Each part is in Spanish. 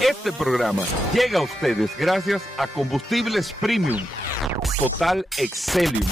Este programa llega a ustedes gracias a Combustibles Premium Total Excelium.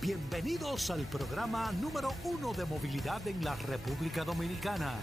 Bienvenidos al programa número uno de movilidad en la República Dominicana.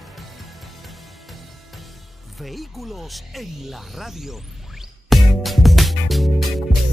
Vehículos en la radio.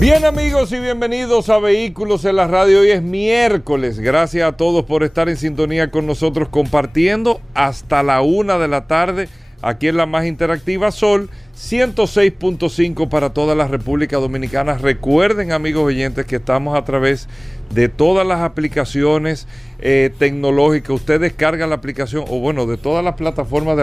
Bien amigos y bienvenidos a Vehículos en la Radio. Hoy es miércoles. Gracias a todos por estar en sintonía con nosotros compartiendo hasta la una de la tarde aquí en la más interactiva Sol 106.5 para toda la República Dominicana. Recuerden amigos oyentes que estamos a través de todas las aplicaciones eh, tecnológicas. Usted descarga la aplicación, o bueno, de todas las plataformas de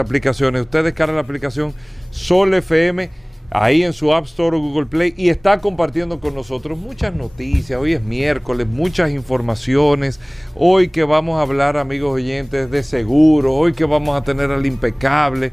aplicaciones. Usted descarga la aplicación Sol FM ahí en su App Store o Google Play y está compartiendo con nosotros muchas noticias. Hoy es miércoles, muchas informaciones. Hoy que vamos a hablar, amigos oyentes, de seguro. Hoy que vamos a tener al impecable.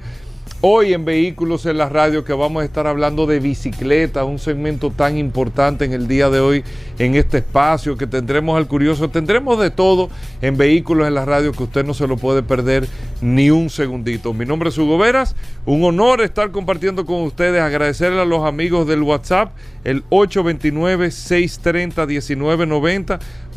Hoy en Vehículos en la Radio que vamos a estar hablando de bicicleta, un segmento tan importante en el día de hoy en este espacio que tendremos al curioso, tendremos de todo en Vehículos en la Radio que usted no se lo puede perder ni un segundito. Mi nombre es Hugo Veras, un honor estar compartiendo con ustedes, agradecerle a los amigos del WhatsApp, el 829-630-1990.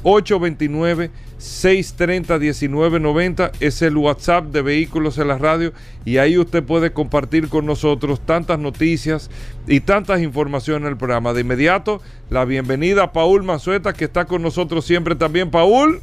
829-630-1990 es el WhatsApp de Vehículos en la Radio y ahí usted puede compartir con nosotros tantas noticias y tantas informaciones en el programa. De inmediato, la bienvenida a Paul Manzueta que está con nosotros siempre también. Paul.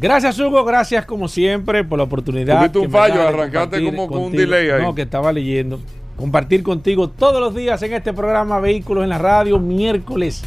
Gracias Hugo, gracias como siempre por la oportunidad. Tuviste un fallo, arrancaste como con un delay ahí. No, que estaba leyendo. Compartir contigo todos los días en este programa Vehículos en la Radio, miércoles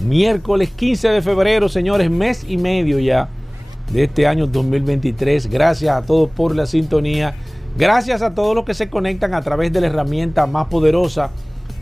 miércoles 15 de febrero, señores, mes y medio ya de este año 2023. Gracias a todos por la sintonía. Gracias a todos los que se conectan a través de la herramienta más poderosa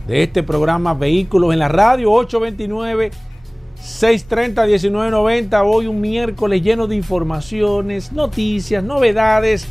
de este programa Vehículos en la Radio 829 630 1990. Hoy un miércoles lleno de informaciones, noticias, novedades,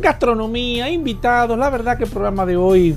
gastronomía, invitados. La verdad que el programa de hoy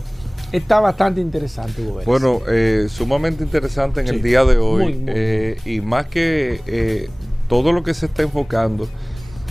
Está bastante interesante, Bueno, eh, sumamente interesante en el día de hoy. Eh, y más que eh, todo lo que se está enfocando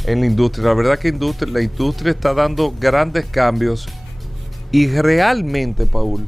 en la industria. La verdad que industria, la industria está dando grandes cambios. Y realmente, Paul,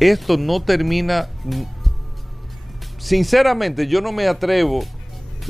esto no termina. Sinceramente, yo no me atrevo.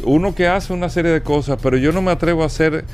Uno que hace una serie de cosas, pero yo no me atrevo a hacer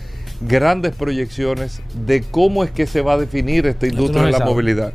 grandes proyecciones de cómo es que se va a definir esta industria de la movilidad.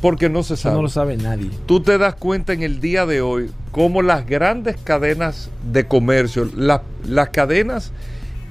Porque no se sabe. no lo sabe nadie. Tú te das cuenta en el día de hoy cómo las grandes cadenas de comercio, las cadenas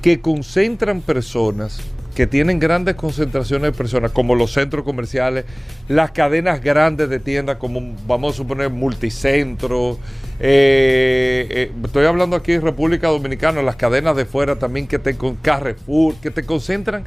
que concentran personas, que tienen grandes concentraciones de personas, como los centros comerciales, las cadenas grandes de tiendas, como vamos a suponer multicentro, eh, eh, estoy hablando aquí en República Dominicana, las cadenas de fuera también que te con Carrefour, que te concentran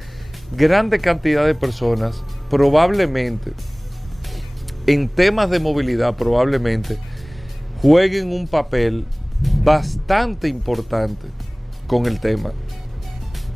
grande cantidad de personas, probablemente en temas de movilidad, probablemente jueguen un papel bastante importante con el tema.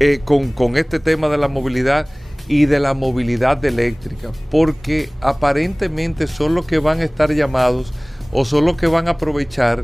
Eh, con, con este tema de la movilidad y de la movilidad eléctrica, porque aparentemente son los que van a estar llamados o son los que van a aprovechar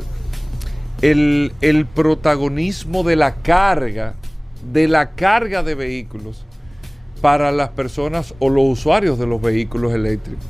el, el, protagonismo de la carga, de la carga de vehículos para las personas o los usuarios de los vehículos eléctricos,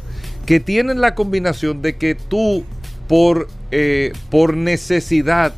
que tienen la combinación de que tú por, eh, por necesidad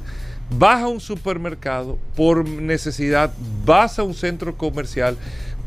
vas a un supermercado, por necesidad vas a un centro comercial,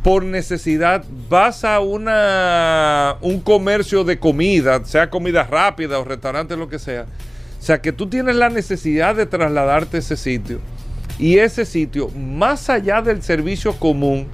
por necesidad vas a una, un comercio de comida, sea comida rápida o restaurante, lo que sea. O sea, que tú tienes la necesidad de trasladarte a ese sitio. Y ese sitio, más allá del servicio común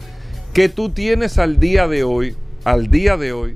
que tú tienes al día de hoy, al día de hoy,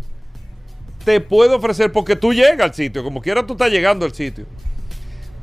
te puede ofrecer, porque tú llegas al sitio, como quiera tú estás llegando al sitio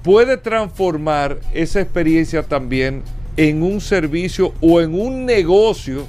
puede transformar esa experiencia también en un servicio o en un negocio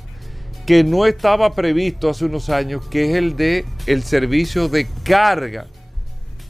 que no estaba previsto hace unos años, que es el de el servicio de carga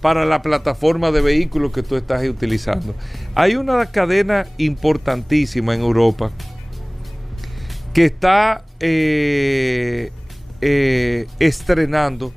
para la plataforma de vehículos que tú estás utilizando. Hay una cadena importantísima en Europa que está eh, eh, estrenando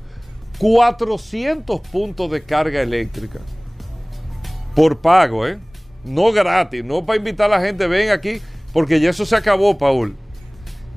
400 puntos de carga eléctrica por pago, ¿eh? No gratis, no para invitar a la gente, ven aquí, porque ya eso se acabó, Paul.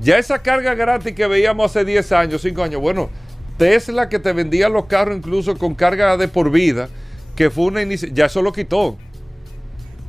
Ya esa carga gratis que veíamos hace 10 años, 5 años, bueno, Tesla que te vendía los carros incluso con carga de por vida, que fue una inicia ya eso lo quitó.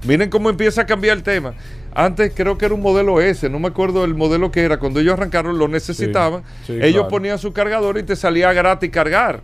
Miren cómo empieza a cambiar el tema. Antes creo que era un modelo S, no me acuerdo el modelo que era. Cuando ellos arrancaron lo necesitaban. Sí, sí, ellos claro. ponían su cargador y te salía gratis cargar.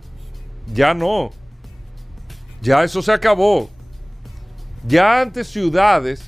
Ya no. Ya eso se acabó. Ya antes ciudades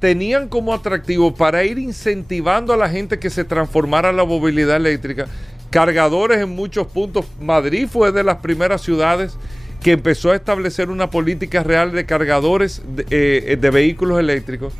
tenían como atractivo para ir incentivando a la gente que se transformara la movilidad eléctrica. Cargadores en muchos puntos. Madrid fue de las primeras ciudades que empezó a establecer una política real de cargadores de, eh, vehículos eléctricos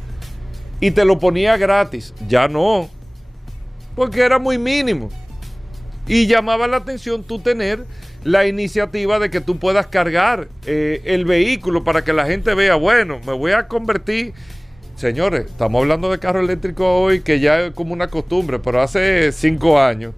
y te lo ponía gratis. Ya no, porque era muy mínimo. Y llamaba la atención tú tener la iniciativa de que tú puedas cargar eh, el vehículo para que la gente vea, bueno, me voy a convertir. Señores, estamos hablando de carro eléctrico hoy que ya es como una costumbre, pero hace cinco años.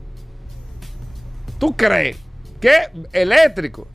¿Tú crees que eléctrico?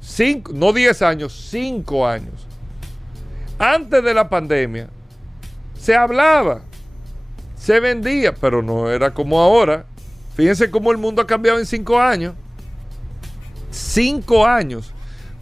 Cinco, no 10 años, 5 años. Antes de la pandemia, se hablaba, se vendía, pero no era como ahora. Fíjense cómo el mundo ha cambiado en 5 años. 5 años.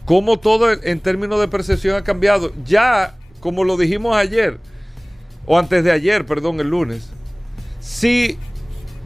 Cómo todo en términos de percepción ha cambiado. Ya, como lo dijimos ayer, o antes de ayer, perdón, el lunes. Si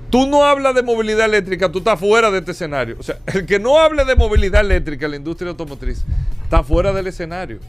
tú no hablas de movilidad eléctrica, tú estás fuera de este escenario. O sea, el que no hable de movilidad eléctrica en la industria automotriz está fuera del escenario.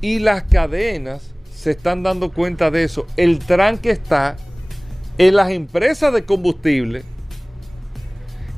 Y las cadenas se están dando cuenta de eso. El tranque está en las empresas de combustible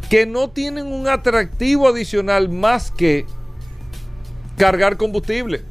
que no tienen un atractivo adicional más que cargar combustible.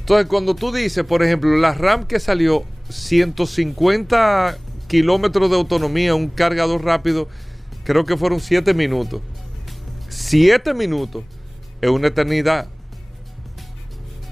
Entonces, cuando tú dices, por ejemplo, la RAM que salió 150 kilómetros de autonomía, un cargador rápido, creo que fueron 7 minutos. 7 minutos es una eternidad.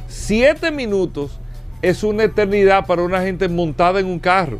7 minutos es una eternidad para una gente montada en un carro.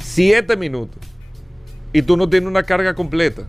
7 minutos. Y tú no tienes una carga completa.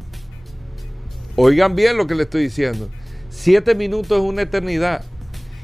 Oigan bien lo que le estoy diciendo. 7 minutos es una eternidad.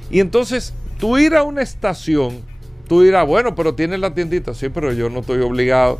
Y entonces, tú ir a una estación, tú dirás, bueno, pero tienes la tiendita. Sí, pero yo no estoy obligado,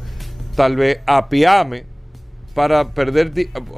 tal vez, a piarme para perder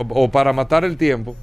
o para matar el tiempo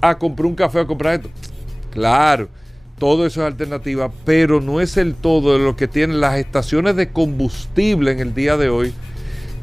a comprar un café a comprar esto. Claro, todo eso es alternativa, pero no es el todo de lo que tienen las estaciones de combustible en el día de hoy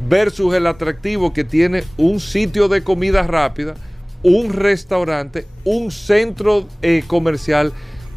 versus el atractivo que tiene un sitio de comida rápida, un restaurante, un centro eh, comercial,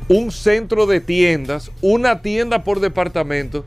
un centro de tiendas, una tienda por departamento,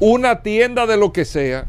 una tienda de lo que sea,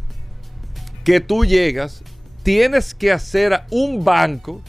que tú llegas, tienes que hacer un banco,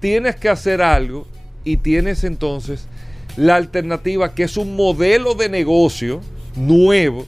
tienes que hacer algo y tienes entonces la alternativa que es un modelo de negocio nuevo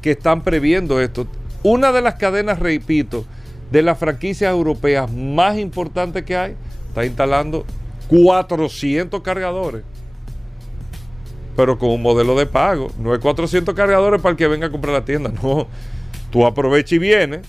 que están previendo esto. Una de las cadenas, repito, de las franquicias europeas más importantes que hay, está instalando 400 cargadores. Pero con un modelo de pago. No es 400 cargadores para el que venga a comprar la tienda. No. Tú aprovechas y vienes.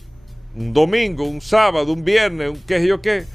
Un domingo, un sábado, un viernes, un qué sé yo qué.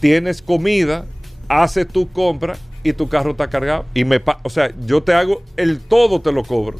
Tienes comida, haces tu compra y tu carro está cargado. Y me o sea, yo te hago el todo, te lo cobro.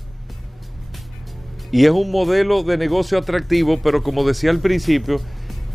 Y es un modelo de negocio atractivo, pero como decía al principio,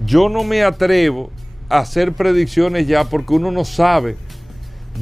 yo no me atrevo a hacer predicciones ya porque uno no sabe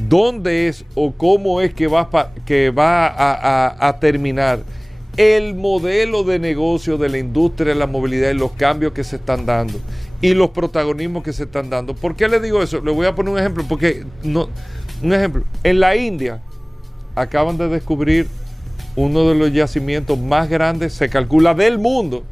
dónde es o cómo es que va, que va a terminar el modelo de negocio de la industria de la movilidad y los cambios que se están dando y los protagonismos que se están dando. ¿Por qué le digo eso? Le voy a poner un ejemplo, porque no, un ejemplo, en la India acaban de descubrir uno de los yacimientos más grandes, se calcula, del mundo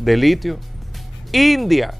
de litio. India.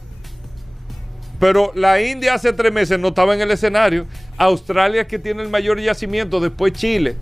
Pero la India hace tres meses no estaba en el escenario. Australia que tiene el mayor yacimiento, después Chile.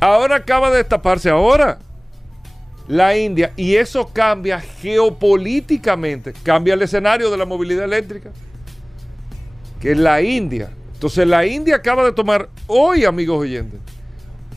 Ahora acaba de destaparse ahora la India y eso cambia geopolíticamente, cambia el escenario de la movilidad eléctrica, que es la India. Entonces la India acaba de tomar hoy, amigos oyentes,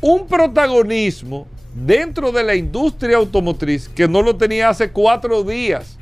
un protagonismo dentro de la industria automotriz que no lo tenía hace cuatro días,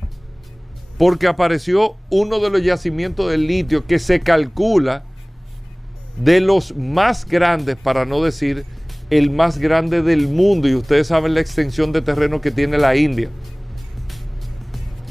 porque apareció uno de los yacimientos de litio que se calcula de los más grandes, para no decir el más grande del mundo y ustedes saben la extensión de terreno que tiene la India.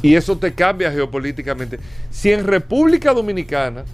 Y eso te cambia geopolíticamente. Si en República Dominicana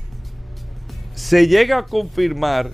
se llega a confirmar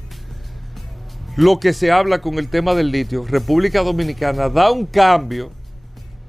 lo que se habla con el tema del litio, República Dominicana da un cambio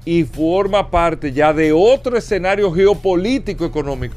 y forma parte ya de otro escenario geopolítico económico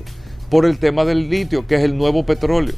por el tema del litio, que es el nuevo petróleo.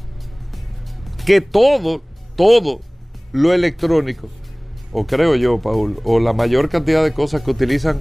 Que todo, todo lo electrónico, o creo yo, Paul, o la mayor cantidad de cosas que utilizan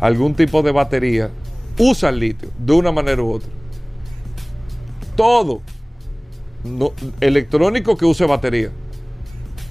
algún tipo de batería, usan litio de una manera u otra. Todo electrónico que use batería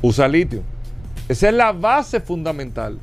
usa litio. Esa es la base fundamental.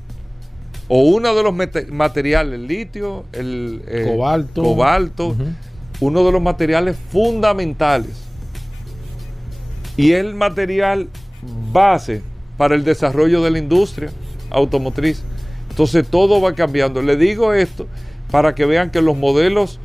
O uno de los materiales, litio, el eh, cobalto, cobalto uno de los materiales fundamentales. Y el material base para el desarrollo de la industria automotriz. Entonces todo va cambiando. Le digo esto para que vean que los modelos,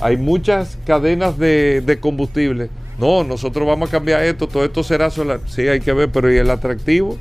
hay muchas cadenas de, combustible. No, nosotros vamos a cambiar esto, todo esto será solar. Sí, hay que ver, pero ¿y el atractivo?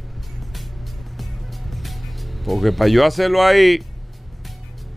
Porque para yo hacerlo ahí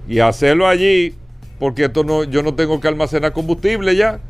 y hacerlo allí, porque esto no, yo no tengo que almacenar combustible ya,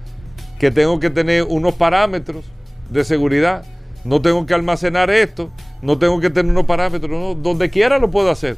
que tengo que tener unos parámetros de seguridad, no tengo que almacenar esto, no tengo que tener unos parámetros, no, donde quiera lo puedo hacer.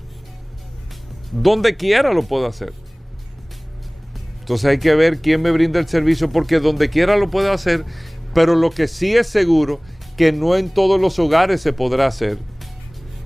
Donde quiera lo puedo hacer. Entonces hay que ver quién me brinda el servicio porque donde quiera lo puedo hacer, pero lo que sí es seguro que no en todos los hogares se podrá hacer.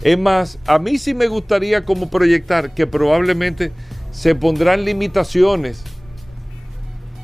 Es más, a mí sí me gustaría como proyectar que probablemente se pondrán limitaciones.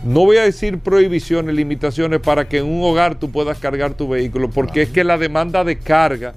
No voy a decir prohibiciones, limitaciones para que en un hogar tú puedas cargar tu vehículo, porque es que la demanda de carga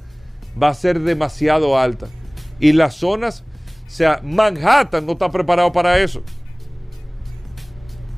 va a ser demasiado alta. Y las zonas, o sea, Manhattan no está preparado para eso.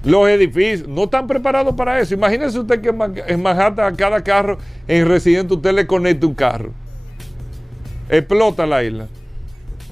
Los edificios no están preparados para eso. Imagínese usted que en Manhattan a cada carro en residente usted le conecte un carro. Explota la isla.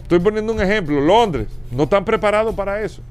Estoy poniendo un ejemplo. Londres no están preparados para eso.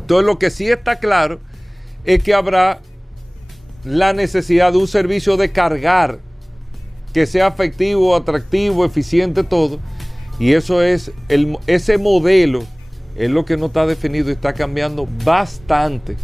Entonces lo que sí está claro es que habrá la necesidad de un servicio de cargar que sea efectivo, atractivo, eficiente, todo. Y eso es el, ese modelo es lo que no está definido y está cambiando bastante,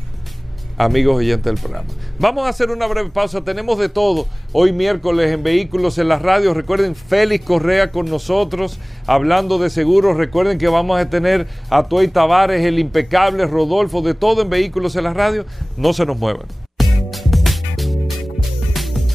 amigos oyentes del programa. Vamos a hacer una breve pausa, tenemos de todo hoy miércoles en Vehículos en la Radio. Recuerden, Félix Correa con nosotros, hablando de seguros. Recuerden que vamos a tener a Toy Tavares, el impecable Rodolfo, de todo en Vehículos en la Radio. No se nos muevan.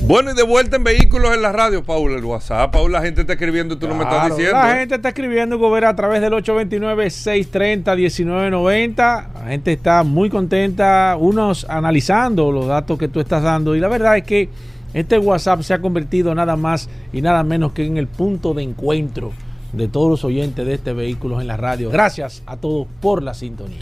Bueno, y de vuelta en vehículos en la radio, Paula, el WhatsApp. Paula, la gente está escribiendo y tú no me estás diciendo. La gente está escribiendo, Gobera, a través del 829-630-1990. La gente está muy contenta, unos analizando los datos que tú estás dando. Y la verdad es que este WhatsApp se ha convertido nada más y nada menos que en el punto de encuentro de todos los oyentes de este vehículo en la radio. Gracias a todos por la sintonía.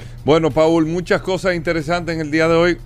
Bueno, Paul, muchas cosas interesantes en el día de hoy.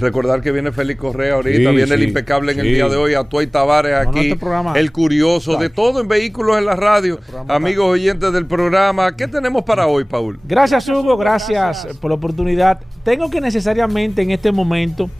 Recordar que viene Félix Correa ahorita, viene el impecable en el día de hoy, Atuay Tavares aquí, este el curioso, de todo en vehículos en la radio, este amigos oyentes del programa. ¿Qué tenemos para hoy, Paul? Gracias, Hugo, gracias, por la oportunidad. Tengo que necesariamente en este momento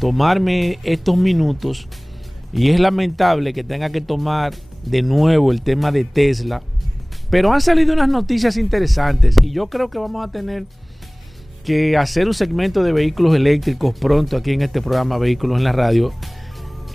tomarme estos minutos y es lamentable que tenga que tomar de nuevo el tema de Tesla, pero han salido unas noticias interesantes y yo creo que vamos a tener que hacer un segmento de vehículos eléctricos pronto aquí en este programa Vehículos en la Radio,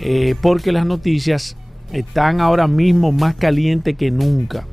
eh, porque las noticias están ahora mismo más calientes que nunca.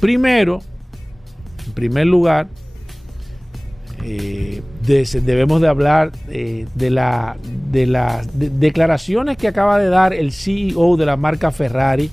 Primero, en primer lugar, eh, debemos de hablar eh, de, la, de las declaraciones que acaba de dar el CEO de la marca Ferrari,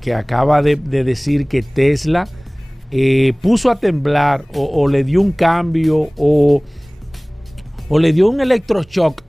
que acaba de decir que Tesla eh, puso a temblar o, le dio un cambio o, o le dio un electroshock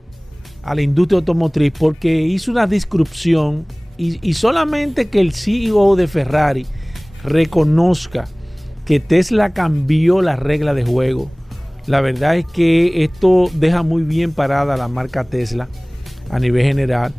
a la industria automotriz porque hizo una disrupción y, y, solamente que el CEO de Ferrari reconozca que Tesla cambió la regla de juego. La verdad es que esto deja muy bien parada la marca Tesla a nivel general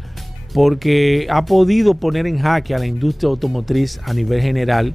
porque ha podido poner en jaque a la industria automotriz a nivel general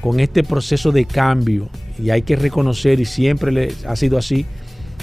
con este proceso de cambio. Y hay que reconocer, y siempre le, ha sido así.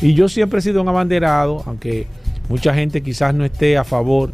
Y yo siempre he sido un abanderado, aunque mucha gente quizás no esté a favor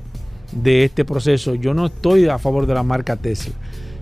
de este proceso. Yo no estoy a favor de la marca Tesla.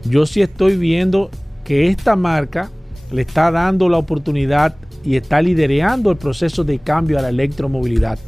Yo sí estoy viendo que esta marca le está dando la oportunidad y está liderando el proceso de cambio a la electromovilidad.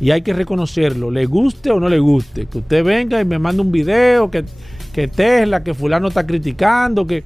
Y hay que reconocerlo, le guste o no le guste. Que usted venga y me mande un video que, que Tesla, que fulano está criticando, que,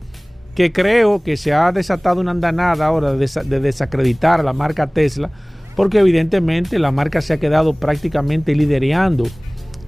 que creo que se ha desatado una andanada ahora de, de desacreditar a la marca Tesla, porque evidentemente la marca se ha quedado prácticamente liderando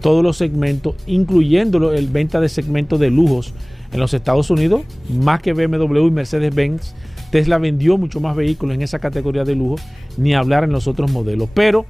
todos los segmentos, incluyendo el venta de segmentos de lujos en los Estados Unidos, más que BMW y Mercedes-Benz. Tesla vendió mucho más vehículos en esa categoría de lujo, ni hablar en los otros modelos. Pero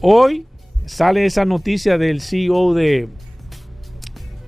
hoy sale esa noticia del CEO de,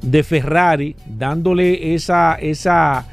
de Ferrari, dándole esa, esa,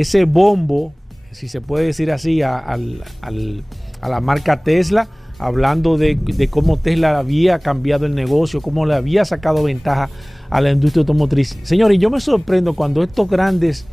ese bombo, si se puede decir así, a, la marca Tesla, hablando de, cómo Tesla había cambiado el negocio, cómo le había sacado ventaja a la industria automotriz. Señores, yo me sorprendo cuando estos grandes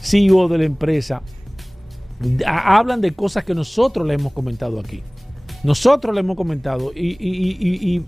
CEO de la empresa hablan de cosas que nosotros le hemos comentado aquí. Nosotros le hemos comentado y,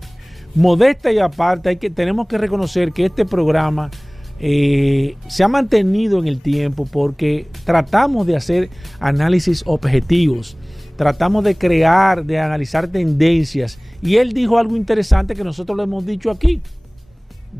modesta y aparte tenemos que reconocer que este programa eh, se ha mantenido en el tiempo porque tratamos de hacer análisis objetivos, tratamos de crear, de analizar tendencias y él dijo algo interesante que nosotros lo hemos dicho aquí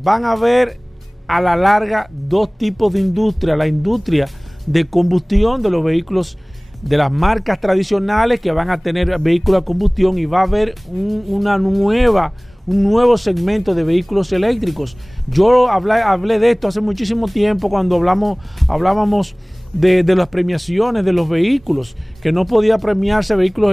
van a haber a la larga dos tipos de industria. La industria de combustión de los vehículos de las marcas tradicionales que van a tener vehículos a combustión y va a haber una nueva, un nuevo segmento de vehículos eléctricos. Yo hablé, hablé de esto hace muchísimo tiempo cuando hablamos, hablábamos de, las premiaciones de los vehículos, que no podía premiarse vehículos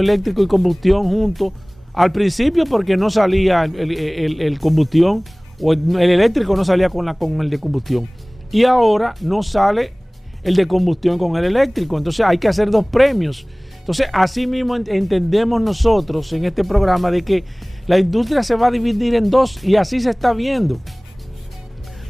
eléctricos y combustión juntos. Al principio porque no salía el combustión o el eléctrico no salía con, la, con el de combustión. Y ahora no sale el de combustión con el eléctrico. Entonces hay que hacer dos premios. Entonces, así mismo entendemos nosotros en este programa de que la industria se va a dividir en dos y así se está viendo.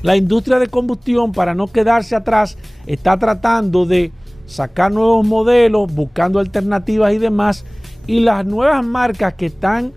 La industria de combustión, para no quedarse atrás, está tratando de sacar nuevos modelos, buscando alternativas y demás. Y las nuevas marcas que están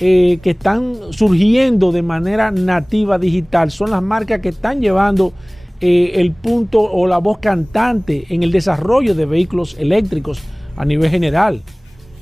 eh, que están surgiendo de manera nativa digital son las marcas que están llevando eh, el punto o la voz cantante en el desarrollo de vehículos eléctricos a nivel general.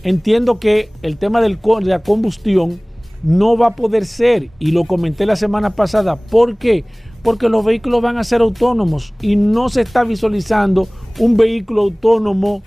Entiendo que el tema del, de la combustión no va a poder ser, y lo comenté la semana pasada, ¿por qué? Porque los vehículos van a ser autónomos y no se está visualizando un vehículo autónomo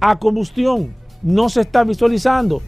a combustión, no se está visualizando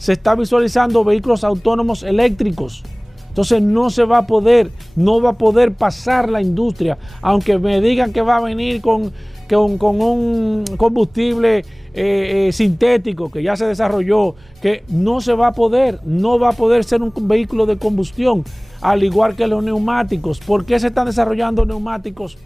se está visualizando vehículos autónomos eléctricos. Entonces no se va a poder, no va a poder pasar la industria, aunque me digan que va a venir con, con, un combustible eh, eh, sintético que ya se desarrolló, que no se va a poder, no va a poder ser un vehículo de combustión, al igual que los neumáticos. ¿Por qué se están desarrollando neumáticos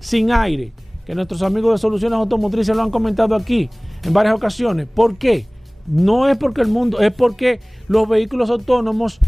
sin aire? Que nuestros amigos de Soluciones Automotrices lo han comentado aquí en varias ocasiones. ¿Por qué? No es porque el mundo, es porque los vehículos autónomos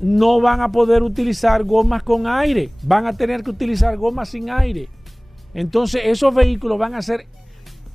no van a poder utilizar gomas con aire, van a tener que utilizar gomas sin aire. Entonces esos vehículos van a ser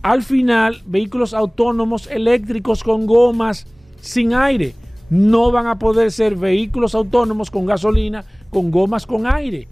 al final vehículos autónomos eléctricos con gomas sin aire. No van a poder ser vehículos autónomos con gasolina con gomas con aire.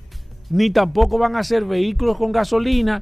Ni tampoco van a ser vehículos con gasolina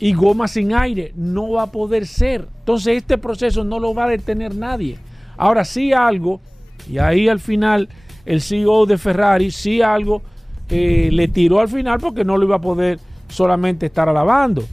y goma sin aire. No va a poder ser. Entonces este proceso no lo va a detener nadie. Ahora sí algo, y ahí al final el CEO de Ferrari sí algo eh, le tiró al final porque no lo iba a poder solamente estar alabando,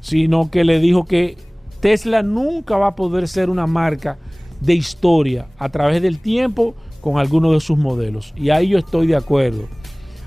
sino que le dijo que Tesla nunca va a poder ser una marca de historia a través del tiempo con alguno de sus modelos. Y ahí yo estoy de acuerdo.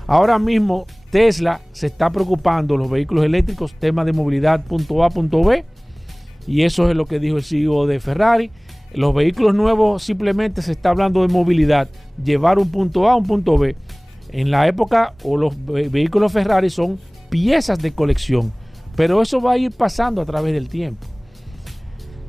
Ahora mismo Tesla se está preocupando los vehículos eléctricos, tema de movilidad punto A, punto B. Y eso es lo que dijo el CEO de Ferrari. Los vehículos nuevos simplemente se está hablando de movilidad, llevar un punto A a un punto B. En la época o los vehículos Ferrari son piezas de colección, pero eso va a ir pasando a través del tiempo.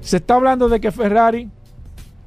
Se está hablando de que Ferrari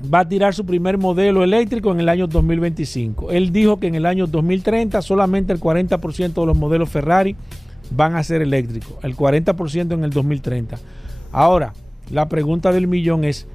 va a tirar su primer modelo eléctrico en el año 2025. Él dijo que en el año 2030 solamente el 40% de los modelos Ferrari van a ser eléctricos, el 40% en el 2030. Ahora, la pregunta del millón es,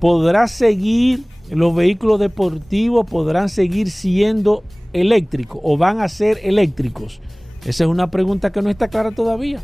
¿podrá seguir los vehículos deportivos podrán seguir siendo eléctricos o van a ser eléctricos? Esa es una pregunta que no está clara todavía.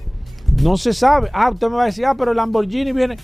No se sabe. Ah, usted me va a decir, ah, pero el Lamborghini viene.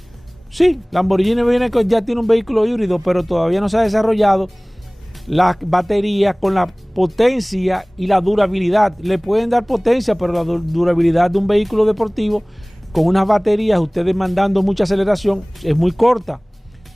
Sí, Lamborghini viene que ya tiene un vehículo híbrido, pero todavía no se ha desarrollado las baterías con la potencia y la durabilidad. Le pueden dar potencia, pero la durabilidad de un vehículo deportivo con unas baterías, ustedes mandando mucha aceleración, es muy corta.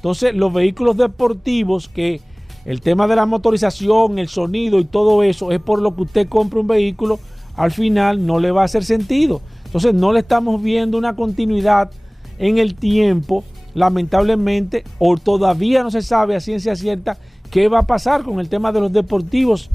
Entonces, los vehículos deportivos que el tema de la motorización, el sonido y todo eso es por lo que usted compra un vehículo, al final no le va a hacer sentido. Entonces, no le estamos viendo una continuidad en el tiempo, lamentablemente, o todavía no se sabe a ciencia cierta qué va a pasar con el tema de los deportivos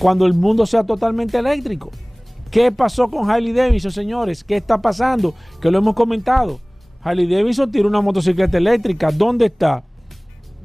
cuando el mundo sea totalmente eléctrico. ¿Qué pasó con Harley Davidson, señores? ¿Qué está pasando? Que lo hemos comentado. Harley Davidson tiene una motocicleta eléctrica. ¿Dónde está?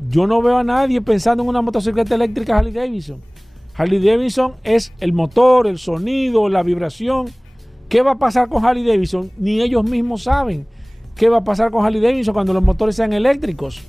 Yo no veo a nadie pensando en una motocicleta eléctrica Harley Davidson. Harley Davidson es el motor, el sonido, la vibración. ¿Qué va a pasar con Harley Davidson? Ni ellos mismos saben qué va a pasar con Harley Davidson cuando los motores sean eléctricos.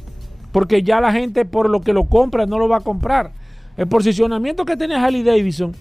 Porque ya la gente por lo que lo compra no lo va a comprar. El posicionamiento que tiene Harley Davidson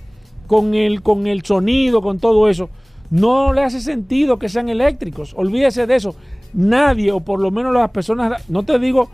con el, con el sonido, con todo eso, no le hace sentido que sean eléctricos. Olvídese de eso nadie, o por lo menos las personas, no te digo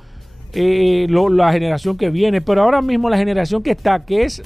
eh, la generación que viene, pero ahora mismo la generación que está, que es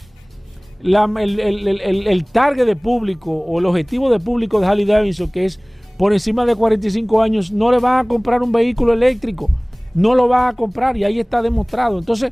el, target de público o el objetivo de público de Harley Davidson, que es por encima de 45 años, no le van a comprar un vehículo eléctrico, no lo van a comprar y ahí está demostrado. Entonces,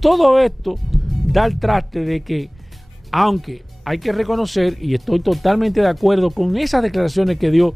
todo esto da el traste de que, aunque hay que reconocer, y estoy totalmente de acuerdo con esas declaraciones que dio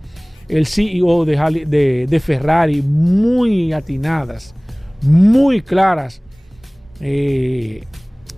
el CEO de, Ferrari, muy atinadas, muy claras. Eh,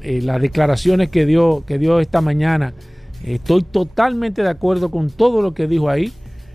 eh, las declaraciones que dio, que dio esta mañana, estoy totalmente de acuerdo con todo lo que dijo ahí.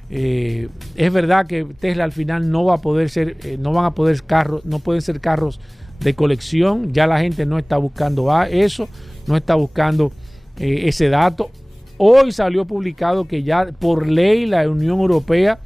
Eh, es verdad que Tesla al final no va a poder ser, no van a poder carros, no pueden ser carros de colección. Ya la gente no está buscando eso, no está buscando ese dato. Hoy salió publicado que ya por ley la Unión Europea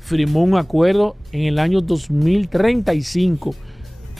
firmó un acuerdo en el año 2035.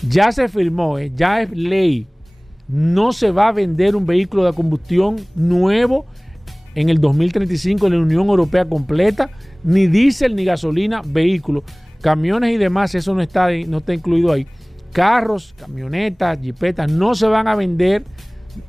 Ya se firmó, eh, ya es ley. No se va a vender un vehículo de combustión nuevo en el 2035 en la Unión Europea completa, ni diésel ni gasolina, vehículos, camiones y demás, eso no está, no está incluido ahí. Carros, camionetas, jipetas, no se van a vender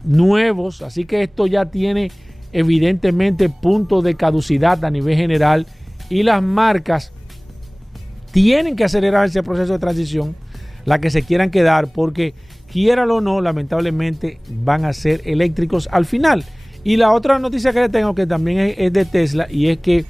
nuevos, así que esto ya tiene evidentemente punto de caducidad a nivel general y las marcas tienen que acelerar ese proceso de transición, la que se quieran quedar, porque quieran o no, lamentablemente van a ser eléctricos al final. Y la otra noticia que le tengo que también es, de Tesla y es que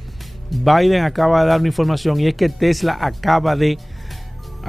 Biden acaba de dar una información y es que Tesla acaba de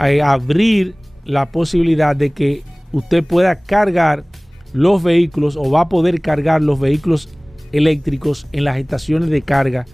eh, abrir la posibilidad de que usted pueda cargar los vehículos o va a poder cargar los vehículos eléctricos en las estaciones de carga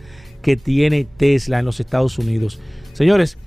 que tiene Tesla en los Estados Unidos. Señores,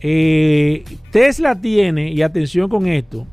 eh, Tesla tiene, y atención con esto,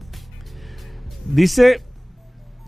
dice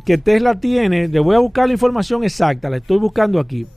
que Tesla tiene, le voy a buscar la información exacta, la estoy buscando aquí.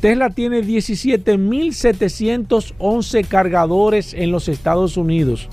Tesla tiene 17.711 cargadores en los Estados Unidos.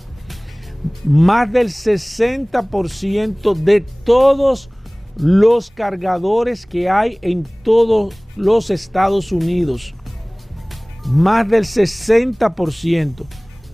Más del 60% de todos los cargadores que hay en todos los Estados Unidos. Más del 60%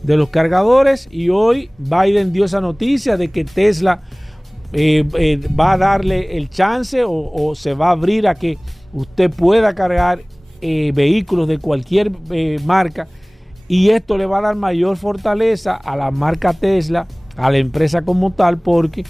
de los cargadores y hoy Biden dio esa noticia de que Tesla eh, eh, va a darle el chance o, se va a abrir a que usted pueda cargar eh, vehículos de cualquier marca y esto le va a dar mayor fortaleza a la marca Tesla, a la empresa como tal, porque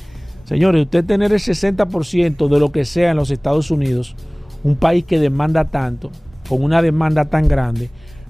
Señores, usted tener el 60% de lo que sea en los Estados Unidos, un país que demanda tanto, con una demanda tan grande,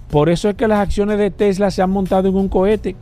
por eso es que las acciones de Tesla se han montado en un cohete.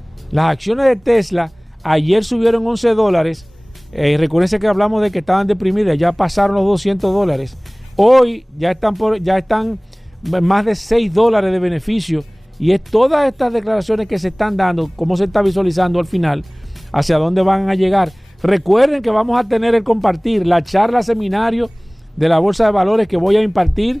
Las acciones de Tesla ayer subieron 11 dólares. Eh, recuérdense que hablamos de que estaban deprimidas, ya pasaron los 200 dólares. Hoy ya están, por, ya están más de 6 dólares de beneficio. Y es todas estas declaraciones que se están dando, cómo se está visualizando al final, hacia dónde van a llegar. Recuerden que vamos a tener el compartir la charla seminario de la Bolsa de Valores que voy a impartir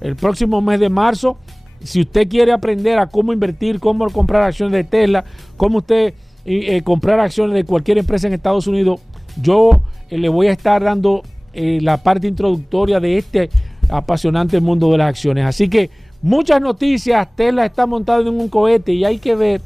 el próximo mes de marzo. Si usted quiere aprender a cómo invertir, cómo comprar acciones de Tesla, cómo usted eh, comprar acciones de cualquier empresa en Estados Unidos, yo eh, le voy a estar dando eh, la parte introductoria de este apasionante mundo de las acciones. Así que muchas noticias, Tesla está montado en un cohete y hay que ver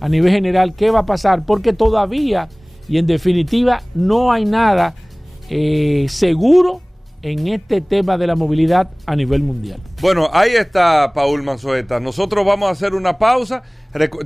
a nivel general qué va a pasar, porque todavía y en definitiva no hay nada eh, seguro en este tema de la movilidad a nivel mundial. Bueno, ahí está Paul Manzueta. Nosotros vamos a hacer una pausa.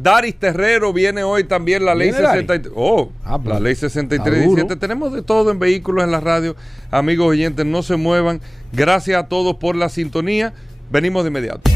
Daris Terrero viene hoy también la ley ¿Viene Daris? 63. Oh, Ah, pues, la ley está 63 duro. 17. Tenemos de todo en vehículos en la radio. Amigos oyentes, no se muevan. Gracias a todos por la sintonía. Venimos de inmediato.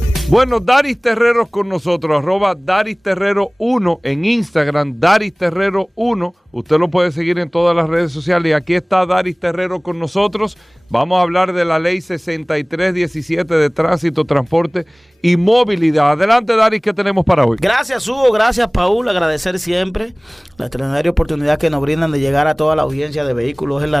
Bueno, Daris Terrero con nosotros, arroba Daris Terrero 1 en Instagram, Daris Terrero 1. Usted lo puede seguir en todas las redes sociales. Y aquí está Daris Terrero con nosotros. Vamos a hablar de la ley 6317 de tránsito, transporte y movilidad. Adelante, Daris, ¿qué tenemos para hoy? Gracias, Hugo. Gracias, Paul. Agradecer siempre la extraordinaria oportunidad que nos brindan de llegar a toda la audiencia de vehículos en la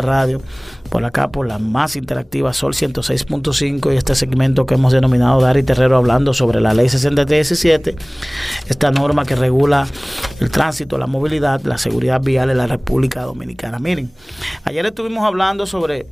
radio. Por acá, por la más interactiva Sol 106.5 y este segmento que hemos denominado Dari Terrero hablando sobre la ley 6317, esta norma que regula el tránsito, la movilidad, la seguridad vial en la República Dominicana. Miren, ayer estuvimos hablando sobre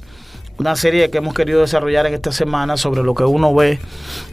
una serie que hemos querido desarrollar en esta semana sobre lo que uno ve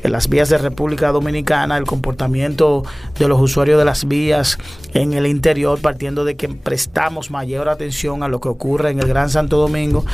en las vías de República Dominicana, el comportamiento de los usuarios de las vías en el interior, partiendo de que prestamos mayor atención a lo que ocurre en el Gran Santo Domingo,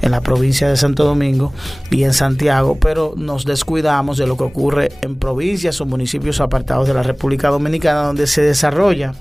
en la provincia de Santo Domingo y en Santiago, pero nos descuidamos de lo que ocurre en provincias o municipios apartados de la República Dominicana, donde se desarrolla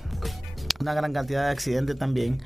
una gran cantidad de accidentes también,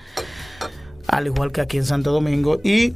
al igual que aquí en Santo Domingo. Y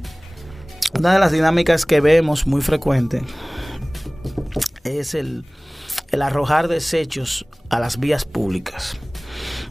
una de las dinámicas que vemos muy frecuente es el, arrojar desechos a las vías públicas.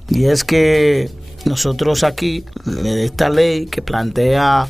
Y es que nosotros aquí, esta ley que plantea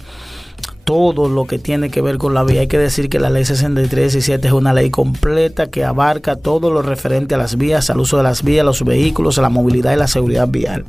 todo lo que tiene que ver con la vía. Hay que decir que la ley 6317 es una ley completa que abarca todo lo referente a las vías, al uso de las vías, los vehículos, a la movilidad y la seguridad vial.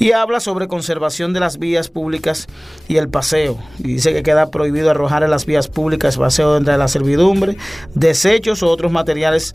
Y habla sobre conservación de las vías públicas y el paseo. Y dice que queda prohibido arrojar en las vías públicas paseo dentro de la servidumbre, desechos o otros materiales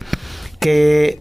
que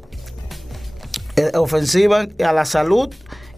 eh, ofensivan a la salud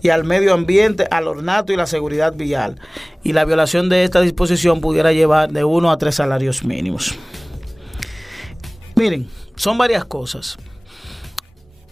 y al medio ambiente, al ornato y la seguridad vial. Y la violación de esta disposición pudiera llevar de uno a tres salarios mínimos. Miren, son varias cosas.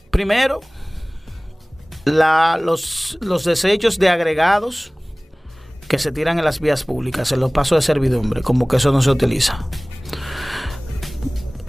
Primero, los desechos de agregados que se tiran en las vías públicas, en los pasos de servidumbre, como que eso no se utiliza.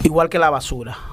Igual que la basura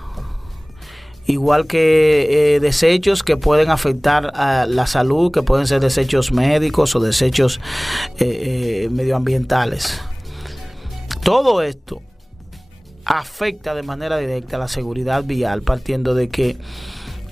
igual que eh, desechos que pueden afectar a la salud, que pueden ser desechos médicos o desechos eh, eh, medioambientales. Todo esto afecta de manera directa a la seguridad vial, partiendo de que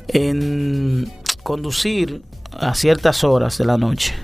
en conducir a ciertas horas de la noche,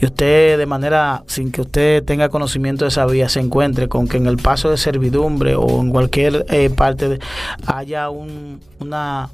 y usted de manera, sin que usted tenga conocimiento de esa vía, se encuentre con que en el paso de servidumbre o en cualquier eh, parte haya un- una,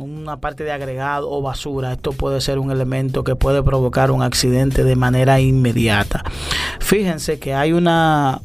una parte de agregado o basura, esto puede ser un elemento que puede provocar un accidente de manera inmediata. Fíjense que hay una,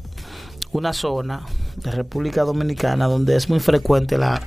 una zona de República Dominicana donde es muy frecuente la,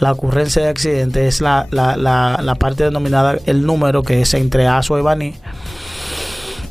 la ocurrencia de accidentes, es la, la, la, la parte denominada el número que es entre Aso y Baní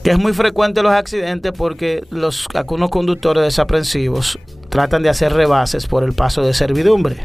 que es muy frecuente los accidentes porque los algunos conductores desaprensivos tratan de hacer rebases por el paso de servidumbre.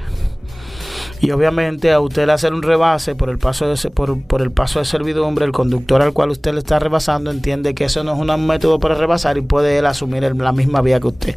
Y obviamente a usted hacer un rebase por el paso de por, por el paso de servidumbre, el conductor al cual usted le está rebasando entiende que eso no es un método para rebasar y puede él asumir la misma vía que usted.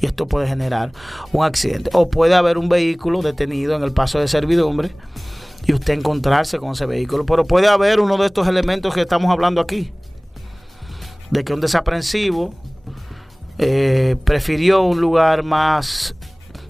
Y esto puede generar un accidente. O puede haber un vehículo detenido en el paso de servidumbre y usted encontrarse con ese vehículo. Pero puede haber uno de estos elementos que estamos hablando aquí de que un desaprensivo eh, prefirió un lugar más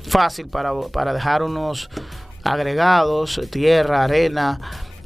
fácil para, para dejar unos agregados, tierra, arena,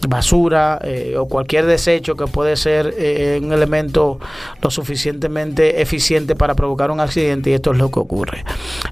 basura eh, o cualquier desecho que puede ser eh, un elemento lo suficientemente eficiente para provocar un accidente y esto es lo que ocurre.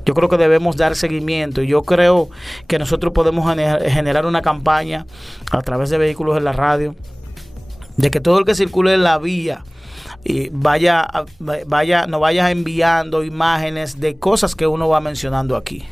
Yo creo que debemos dar seguimiento y yo creo que nosotros podemos gene- generar una campaña a través de vehículos en la radio de que todo el que circule en la vía y vaya, vaya, nos vaya enviando imágenes de cosas que uno va mencionando aquí.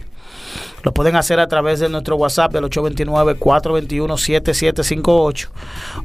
Lo pueden hacer a través de nuestro WhatsApp del 829-421-7758,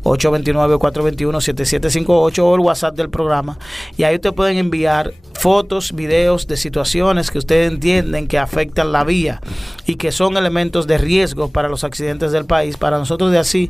829-421-7758 o el WhatsApp del programa. Y ahí ustedes pueden enviar fotos, videos de situaciones que ustedes entienden que afectan la vía y que son elementos de riesgo para los accidentes del país, para nosotros de así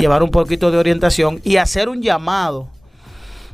llevar un poquito de orientación y hacer un llamado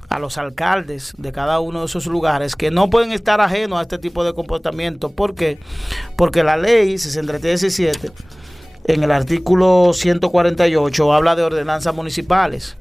a los alcaldes de cada uno de esos lugares que no pueden estar ajenos a este tipo de comportamiento. ¿Por qué? Porque la ley 6317 en el artículo 148 habla de ordenanzas municipales.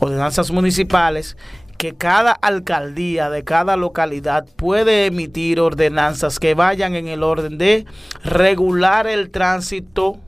Ordenanzas municipales que cada alcaldía de cada localidad puede emitir ordenanzas que vayan en el orden de regular el tránsito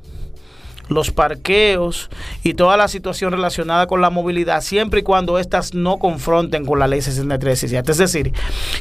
los parqueos y toda la situación relacionada con la movilidad, siempre y cuando éstas no confronten con la ley 6317. Es decir,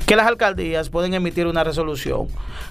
que las alcaldías pueden emitir una resolución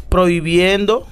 prohibiendo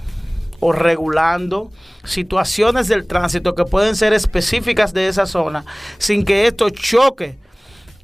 o regulando situaciones del tránsito que pueden ser específicas de esa zona sin que esto choque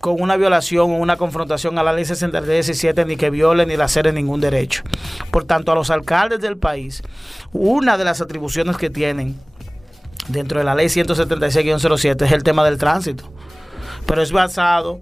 con una violación o una confrontación a la ley 6317 ni que viole ni lacere ningún derecho. Por tanto, a los alcaldes del país, una de las atribuciones que tienen dentro de la ley 176-07 es el tema del tránsito. Pero es basado,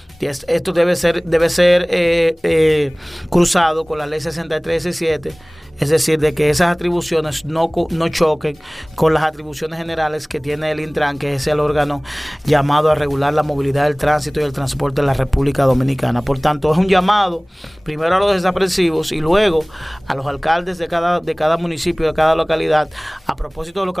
esto debe ser, debe ser eh, eh, cruzado con la ley 63-17 es decir, de que esas atribuciones no, no choquen con las atribuciones generales que tiene el Intran, que es el órgano llamado a regular la movilidad del tránsito y el transporte en la República Dominicana. Por tanto, es un llamado primero a los desaprensivos y luego a los alcaldes de cada, de cada municipio, de cada localidad, a propósito de lo que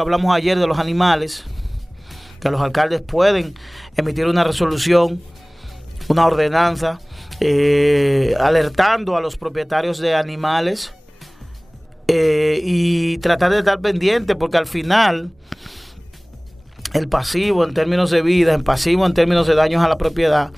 hablamos ayer de los animales, que los alcaldes pueden emitir una resolución, una ordenanza, eh, alertando a los propietarios de animales eh, y tratar de estar pendiente porque al final el pasivo en términos de vida, el pasivo en términos de daños a la propiedad,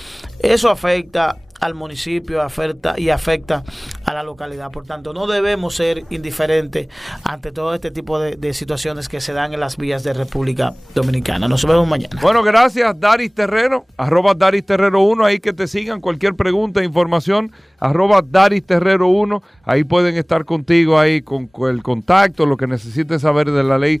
eso afecta al municipio afecta y afecta a la localidad. Por tanto, no debemos ser indiferentes ante todo este tipo de, situaciones que se dan en las vías de República Dominicana. Nos vemos mañana. Bueno, gracias, Daris Terrero, arroba Daris Terrero 1, ahí que te sigan cualquier pregunta, información, arroba Daris Terrero 1, ahí pueden estar contigo ahí con, con el contacto, lo que necesiten saber de la ley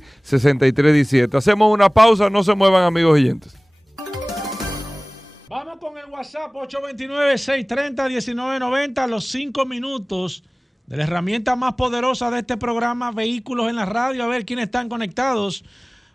6317. Hacemos una pausa, no se muevan amigos oyentes. WhatsApp 829-630-1990, los cinco minutos de la herramienta más poderosa de este programa, Vehículos en la Radio. A ver quiénes están conectados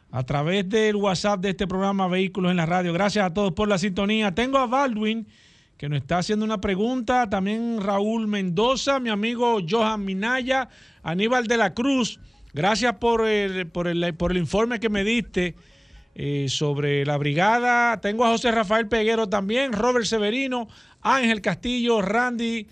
a través del WhatsApp de este programa, Vehículos en la Radio. Gracias a todos por la sintonía. Tengo a Baldwin que nos está haciendo una pregunta. También Raúl Mendoza, mi amigo Johan Minaya, Aníbal de la Cruz. Gracias por el, por el, por el informe que me diste eh, sobre la brigada. Tengo a José Rafael Peguero también, Robert Severino, Ángel Castillo, Randy,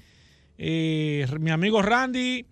eh, mi amigo Randy,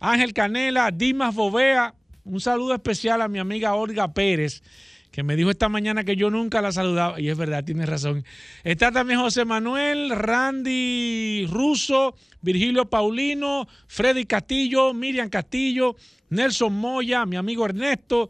Ángel Canela, Dimas Bovea. Un saludo especial a mi amiga Olga Pérez, que me dijo esta mañana que yo nunca la saludaba. Y es verdad, tiene razón. Está también José Manuel, Randy Russo, Virgilio Paulino, Freddy Castillo, Miriam Castillo, Nelson Moya, mi amigo Ernesto,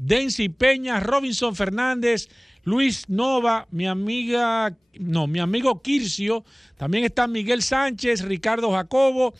Dency Peña, Robinson Fernández, Luis Nova, mi amiga, no, mi amigo Kircio, también está Miguel Sánchez, Ricardo Jacobo,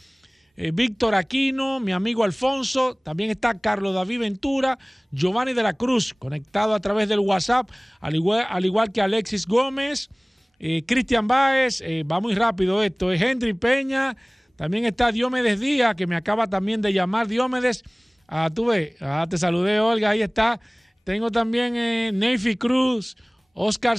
eh, Víctor Aquino, mi amigo Alfonso, también está Carlos David Ventura, Giovanni de la Cruz, conectado a través del WhatsApp, al igual, al igual que Alexis Gómez, eh, Cristian Báez, eh, va muy rápido esto, es Henry Peña, también está Diomedes Díaz, que me acaba también de llamar Diomedes. Ah, tú ves. Ah, te saludé, Olga. Ahí está. Tengo también eh, Neyfi Cruz, Oscar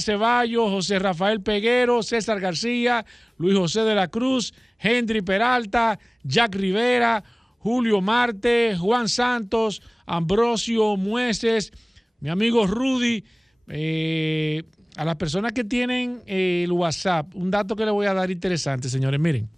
Ceballos, José Rafael Peguero, César García, Luis José de la Cruz, Henry Peralta, Jack Rivera, Julio Marte, Juan Santos, Ambrosio Mueces, mi amigo Rudy. Eh, a las personas que tienen eh, el WhatsApp, un dato que les voy a dar interesante, señores. Miren,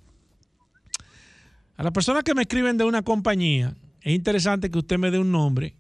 a las personas que me escriben de una compañía, es interesante que usted me dé un nombre,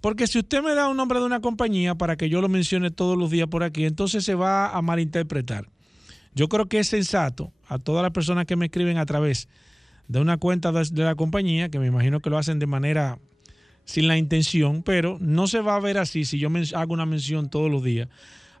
porque si usted me da un nombre de una compañía para que yo lo mencione todos los días por aquí, entonces se va a malinterpretar. Yo creo que es sensato a todas las personas que me escriben a través de una cuenta de la compañía, que me imagino que lo hacen de manera sin la intención, pero no se va a ver así si yo hago una mención todos los días.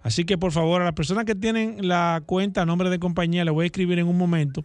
Así que por favor, a las personas que tienen la cuenta a nombre de compañía, le voy a escribir en un momento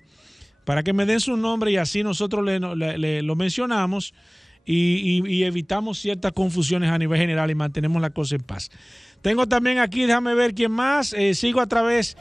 para que me den su nombre y así nosotros le, lo mencionamos y, evitamos ciertas confusiones a nivel general y mantenemos la cosa en paz. Tengo también aquí, déjame ver quién más. eh, sigo a través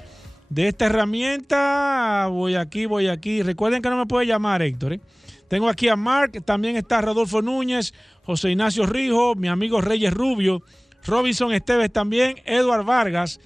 de esta herramienta. Voy aquí, voy aquí. Recuerden que no me puede llamar, Héctor. ¿eh? Tengo aquí a Mark, también está Rodolfo Núñez, José Ignacio Rijo, mi amigo Reyes Rubio, Robinson Esteves también, Eduard Vargas,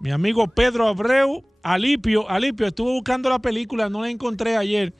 mi amigo Pedro Abreu, Alipio. Alipio, estuve buscando la película, no la encontré ayer.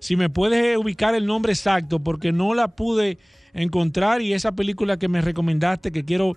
Si me puedes ubicar el nombre exacto, porque no la pude encontrar y esa película que me recomendaste, que quiero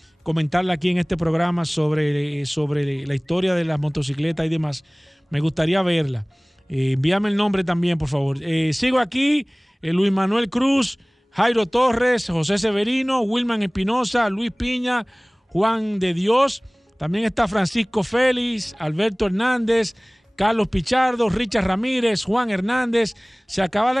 comentarla aquí en este programa sobre, sobre la historia de las motocicletas y demás, me gustaría verla. Eh, envíame el nombre también, por favor. Eh, sigo aquí, eh, Luis Manuel Cruz, Jairo Torres, José Severino, Wilman Espinosa, Luis Piña, Juan de Dios. También está Francisco Félix, Alberto Hernández, Carlos Pichardo, Richard Ramírez, Juan Hernández. Se acaba de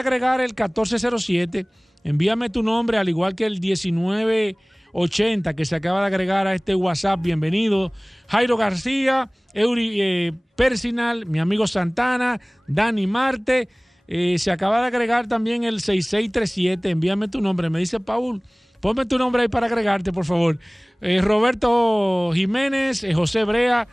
agregar el 1407. Envíame tu nombre, al igual que el 1980 que se acaba de agregar a este WhatsApp. Bienvenido. Jairo García, Eury eh, Persinal, mi amigo Santana, Dani Marte. Eh, se acaba de agregar también el 6637. Envíame tu nombre. Me dice Paul. Ponme tu nombre ahí para agregarte, por favor. Eh, Roberto Jiménez, eh, José Brea,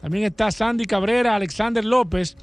también está Sandy Cabrera, Alexander López.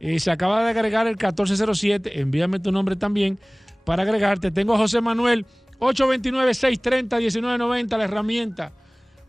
Eh, se acaba de agregar el 1407. Envíame tu nombre también para agregarte. Tengo a José Manuel, 829-630-1990, la herramienta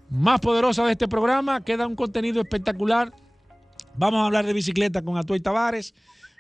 más poderosa de este programa. Queda un contenido espectacular. Vamos a hablar de bicicleta con Atuay Tavares.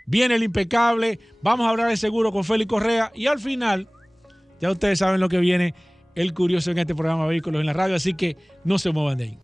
Viene el impecable. Vamos a hablar de seguro con Félix Correa. Y al final, ya ustedes saben lo que viene el curioso en este programa Vehículos en la Radio. Así que no se muevan de ahí.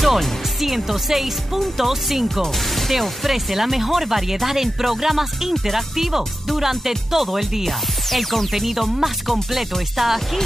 Sol 106.5 te ofrece la mejor variedad en programas interactivos durante todo el día. El contenido más completo está aquí.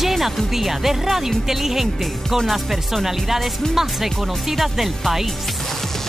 Llena tu día de radio inteligente con las personalidades más reconocidas del país.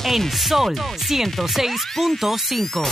En Sol 106.5,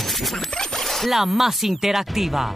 la más interactiva.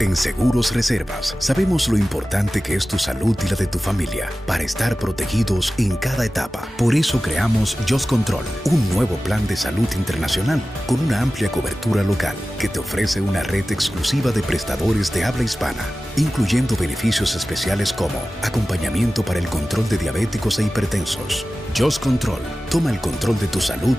En Seguros Reservas sabemos lo importante que es tu salud y la de tu familia para estar protegidos en cada etapa. Por eso creamos Just Control, un nuevo plan de salud internacional con una amplia cobertura local que te ofrece una red exclusiva de prestadores de habla hispana, incluyendo beneficios especiales como acompañamiento para el control de diabéticos e hipertensos. Just Control, toma el control de tu salud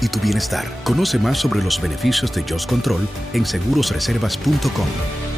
y tu bienestar. Conoce más sobre los beneficios de Just Control en segurosreservas.com.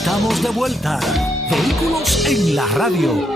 estamos de vuelta. Vehículos en la radio.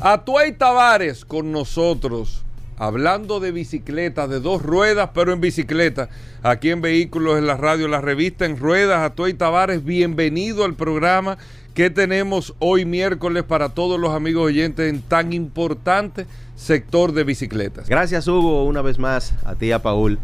Atuay Tavares con nosotros, hablando de bicicleta, de dos ruedas, pero en bicicleta. Aquí en Vehículos en la Radio, la revista en ruedas. Atuay Tavares, bienvenido al programa que tenemos hoy miércoles para todos los amigos oyentes en tan importante sector de bicicletas. Gracias Hugo, una vez más, a ti a Paul,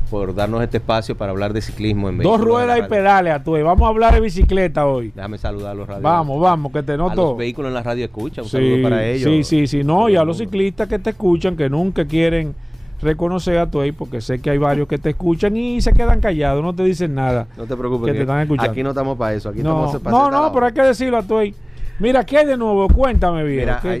por darnos este espacio para hablar de ciclismo en Dos en la ruedas y pedales, Atuay. Vamos a hablar de bicicleta hoy. Déjame saludar a los radios. Vamos, vamos, que te A noto. los vehículos en la radio escucha, un Sí, saludo para ellos. Sí, sí, sí, no, y a los ciclistas que te escuchan, que nunca quieren reconocer a tu ahí, porque sé que hay varios que te escuchan y se quedan callados, no te dicen nada. No te preocupes, que te están escuchando. aquí no estamos para eso, aquí No, estamos para no, no, pero hay que decirlo a tu ahí. Mira, ¿qué hay de nuevo? Cuéntame bien. Mira, ¿Qué, hay-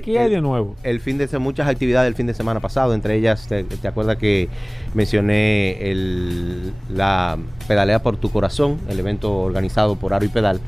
qué hay de nuevo? El fin de muchas actividades el fin de semana pasado, entre ellas, te, te acuerdas que mencioné el, la pedalea por tu corazón, el evento organizado por Aro y Pedal.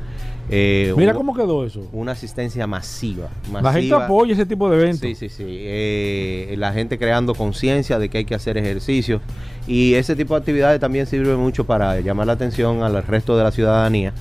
Eh, Mira cómo quedó eso. Una asistencia masiva. La gente masiva. apoya ese tipo de eventos. Sí, sí, sí. Eh, la gente creando conciencia de que hay que hacer ejercicio. Y ese tipo de actividades también sirve mucho para llamar la atención al resto de la ciudadanía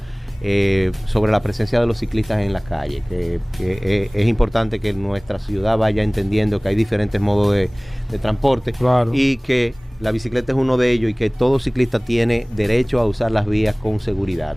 eh, sobre la presencia de los ciclistas en la calle. Que, que, eh, es importante que nuestra ciudad vaya entendiendo que hay diferentes modos de, de transporte Claro. y que la bicicleta es uno de ellos y que todo ciclista tiene derecho a usar las vías con seguridad.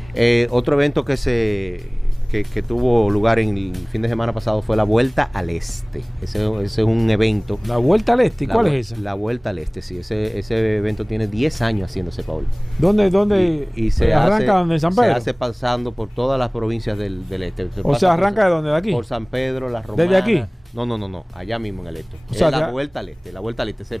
Eh, otro evento que se que, que tuvo lugar en el fin de semana pasado fue la Vuelta al Este. Ese, ese es un evento. La Vuelta al Este, ¿cuál es esa? La Vuelta al Este, sí. Ese, ese evento tiene 10 años haciéndose, Paul. ¿Dónde, dónde Y, y se arranca? hace, ¿Dónde? ¿En San se Pedro? hace pasando por todas las provincias del, del este. Se o sea, por- arranca de dónde? ¿De aquí? Por San Pedro, la Romana. ¿Desde aquí? No, no, no, no, allá mismo en el este. O Es sea, la ya- vuelta al este, la vuelta al este. Se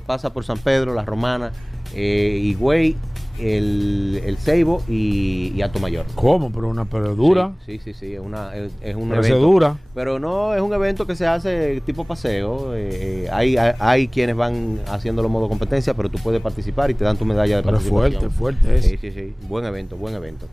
pasa por San Pedro, La Romana, eh, Higüey, el, el Ceibo y, y Alto Mayor. ¿Cómo? Pero una pero dura. Sí, sí, sí, es, una, es, es un Pero evento. dura. Pero no es un evento que se hace tipo paseo. eh, hay, hay, hay quienes van haciéndolo modo competencia, pero tú puedes participar y te dan tu medalla de Pero participación. fuerte, fuerte ese. Sí, sí, sí. Buen evento, buen evento.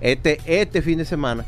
Este, este fin de semana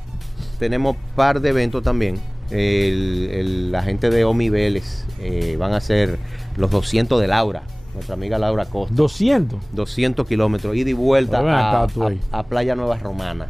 tenemos par de eventos también. El, el- la gente de Omi Vélez eh, van a hacer los 200 de Laura, nuestra amiga Laura Costa. 200. 200 kilómetros, ida y vuelta a, acá tú ahí. a- a Playa Nueva Romana.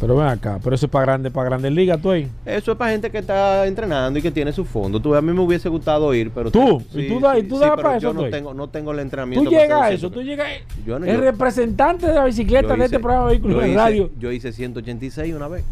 Pero ven acá, pero eso es para grande, para grandes ligas, tú ahí. Eso es para gente que está entrenando y que tiene su fondo. Tú, a mí me hubiese gustado ir, pero ¿Tú? ¿Y tú das- y tú pero para yo eso, no Toy? tengo, no tengo el entrenamiento. Tú llegas a eso, 200. tú llegas. Yo no- el yo- representante de la bicicleta yo de este programa de vehículos yo en hice- radio. Yo hice 186 una vez.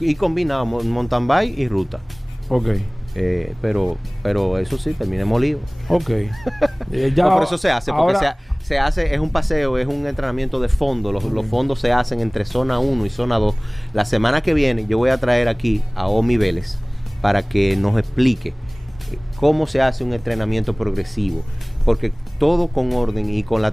Y combinaba mon- mountain bike y ruta. Ok, Eh, pero, pero eso sí, terminé molido. ok. Eh, ya- No, pero eso se hace, porque ahora- se, se hace, es un paseo, es un entrenamiento de fondo. Los, los fondos se hacen entre zona 1 y zona 2. La semana que viene yo voy a traer aquí a Omi Vélez para que nos explique eh, cómo se hace un entrenamiento progresivo. Porque todo con orden y con la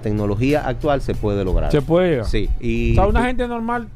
tecnología actual se puede lograr. Se puede. Sí. Y O sea, una gente normal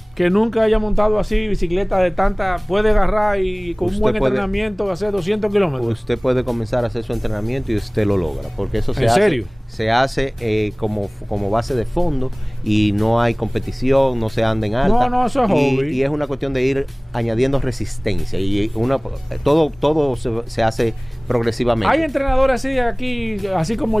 que nunca haya montado así bicicleta de tanta, puede agarrar y con un buen puede- entrenamiento hacer 200 kilómetros. usted puede comenzar a hacer su entrenamiento y usted lo logra. Porque eso se ¿En hace, serio? Se hace eh, como, como base de fondo y no hay competición, no se anda en alta. No, no, eso es y, hobby. y es una cuestión de ir añadiendo resistencia. Y una, todo, todo se, se hace progresivamente. Hay entrenadores así aquí, así como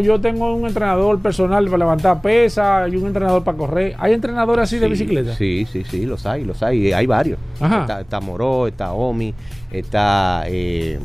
yo tengo un entrenador personal para levantar pesas y un entrenador para correr. Hay entrenadores así de bicicleta. Sí, sí, sí, los hay, los hay. Hay varios. Ajá. Está, está Moró, está Omi, está eh,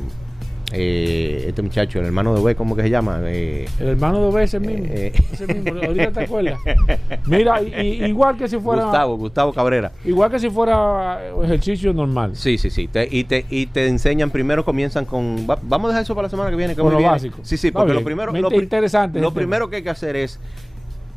eh, este muchacho, el hermano de B, ¿cómo que se llama? Eh, El hermano de Obed, ese mismo. Eh, ese mismo. Ahorita te acuerdas. Mira, y- y- igual que si fuera. Gustavo, Gustavo Cabrera. Igual que si fuera ejercicio normal. Sí, sí, sí. Te- y, te, y te enseñan, primero comienzan con... va- vamos a dejar eso para la semana que viene. Que muy lo básico. Sí, sí, Está porque lo primero... Me Lo, interesante primero que hay que hacer es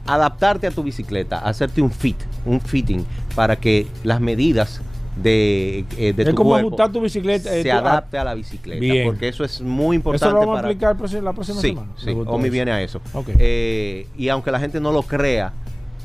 adaptarte a tu bicicleta, hacerte un fit, un fitting, para que las medidas de, eh, de es tu como cuerpo ajustar tu bicicleta. eh, se tu- adapte a la bicicleta. Bien. Porque eso es muy importante Eso lo vamos para... a próximo- la próxima sí, semana. Sí, Omi viene a eso. Eh, y aunque la gente no lo crea,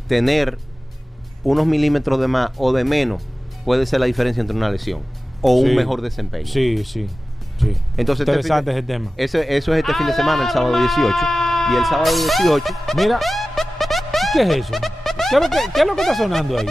tener unos milímetros de más o de menos puede ser la diferencia entre una lesión o un mejor desempeño. Sí, sí. sí. Entonces, este Interesante fin ese tema. ese- eso es este fin de semana, el sábado 18. Y el sábado 18, Mira, ¿qué es eso? ¿Qué es lo que, qué es lo que está sonando ahí?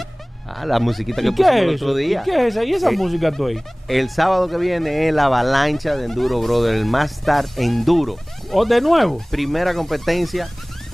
Ah, la musiquita que ¿Y qué pusimos es el otro ¿Y día. qué es esa? ¿Y esa Eh, música tú ahí? El sábado que viene es la avalancha de Enduro, brother. El Master Enduro. ¿O de nuevo? Primera competencia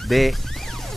de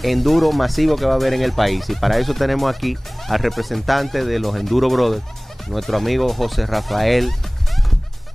enduro masivo que va a haber en el país. Y para eso tenemos aquí al representante de los Enduro Brothers, nuestro amigo José Rafael,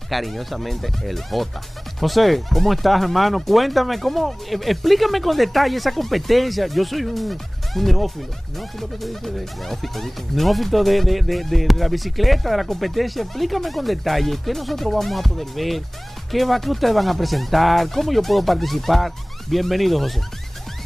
cariñosamente el J. José, ¿cómo estás, hermano? Cuéntame, ¿cómo? eh, explícame con detalle esa competencia. Yo soy un, un neófilo. ¿Neófilo qué se dice? De, Neófito, dicen. neófito de, de- de- de- de la bicicleta, de la competencia. Explícame con detalle qué nosotros vamos a poder ver, qué, va, qué ustedes van a presentar, cómo yo puedo participar. Bienvenido, José.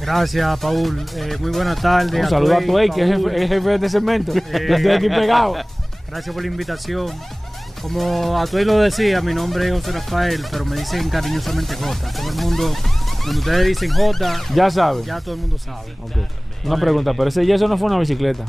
Gracias, Paul. Eh, muy buenas tardes. Un saludo a Tuey, que es jefe, es jefe de este segmento. Eh, Yo estoy aquí pegado. Gracias por la invitación. Como Atuey lo decía, mi nombre es José Rafael, pero me dicen cariñosamente J. Todo el mundo, cuando ustedes dicen J, Ya sabes. ya todo el mundo sabe. Ok. Una pregunta, pero ese yeso no fue una bicicleta.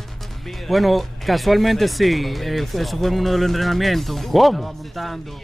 Bueno, casualmente sí, eh, eso fue en uno de los entrenamientos. ¿Cómo? Estaba montando.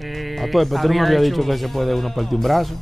eh, Ah, pues, pero tú no me había había hecho- dicho que se puede uno partir un brazo.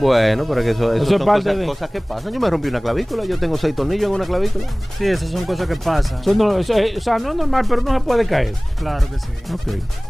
Bueno, pero que eso, eso Eso es son parte cosas, de- cosas que pasan. Yo me rompí una clavícula, yo tengo seis tornillos en una clavícula. Sí, esas son cosas que pasan. Eso no- eso es- o sea, no es normal, pero no se puede caer. Claro que sí.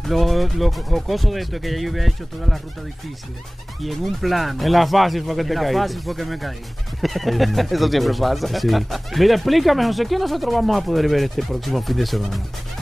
Lo, lo jocoso de esto es que ya yo había hecho todas las rutas difíciles y en un plano. En la fácil fue que en te la caíste. fácil fue que me caí. Eso siempre pasa. Sí. Mira, explícame, José, ¿qué nosotros vamos a poder ver este próximo fin de semana?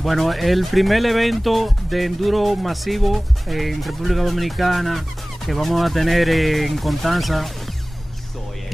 Bueno, el primer evento de enduro masivo en República Dominicana que vamos a tener en Constanza,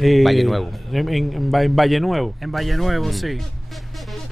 Eh, Valle Nuevo. En, en- en Va- en Valle Nuevo. en Valle Nuevo, sí.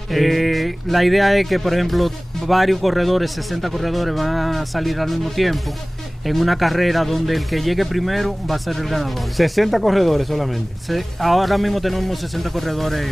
Eh, la idea es que, por ejemplo, varios corredores, 60 corredores van a salir al mismo tiempo en una carrera donde el que llegue primero va a ser el ganador. 60 corredores solamente. Se- ahora mismo tenemos 60 corredores.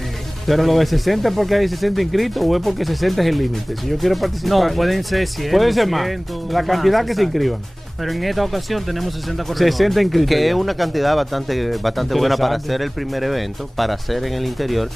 Pero lo de 60 es porque hay 60 inscritos o es porque 60 es el límite. Si yo quiero participar. No, pueden ser 100. Puede ser más. 100, La cantidad más, que se inscriban. Pero en esta ocasión tenemos 60 corredores. 60 inscritos. Que es una cantidad bastante, bastante buena para hacer el primer evento, para hacer en el interior,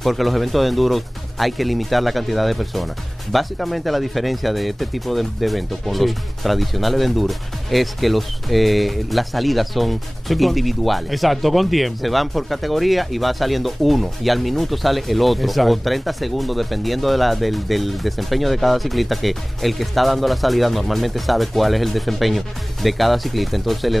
porque los eventos de enduro hay que limitar la cantidad de personas. Básicamente la diferencia de este tipo de, de eventos con Sí. los tradicionales de enduro es que los eh, las salidas son Sí, con- individuales. Exacto, con tiempo. Se van por categoría y va saliendo uno y al minuto sale el otro Exacto. o 30 segundos dependiendo de la- del, del desempeño de cada ciclista que el que está dando la salida normalmente sabe cuál es el desempeño de cada ciclista entonces le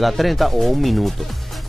da 30 o un minuto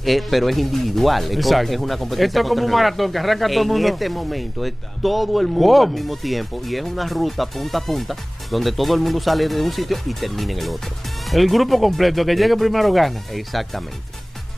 Eh, pero es individual es, una competencia Esto es como un maratón que arranca todo el en mundo. este momento es todo el mundo ¿Cómo? al mismo tiempo y es una ruta punta a punta donde todo el mundo sale de un sitio y termina en el otro El grupo completo, que llegue primero gana. Exactamente.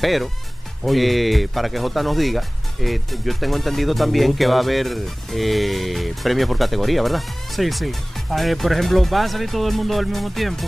Pero, Oye. eh, para que J nos diga, eh, yo tengo entendido también gusta que va a haber eh, premios por categoría, ¿verdad? Sí, sí. Eh, por ejemplo, va a salir todo el mundo al mismo tiempo,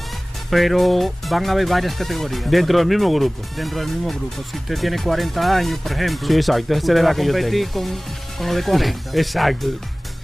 pero van a haber varias categorías. Dentro del mismo grupo. dentro del mismo grupo. Si usted tiene 40 años, por ejemplo, Sí, exacto. Esa es la a que yo competir tengo. con, con los de 40. Exacto.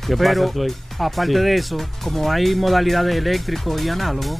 ¿Qué Pero pasa tú ahí? aparte Sí. de eso, como hay modalidades eléctrico y análogo,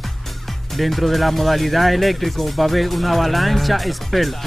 dentro de la modalidad eléctrico va a haber una avalancha experta,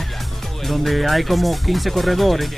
donde hay como 15 corredores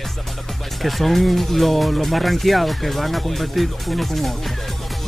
que son lo- los más rankeados que van a competir uno con otro.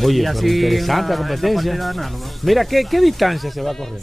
Oye, pero interesante la la- en la competencia. Mira, ¿qué, ¿qué distancia se va a correr?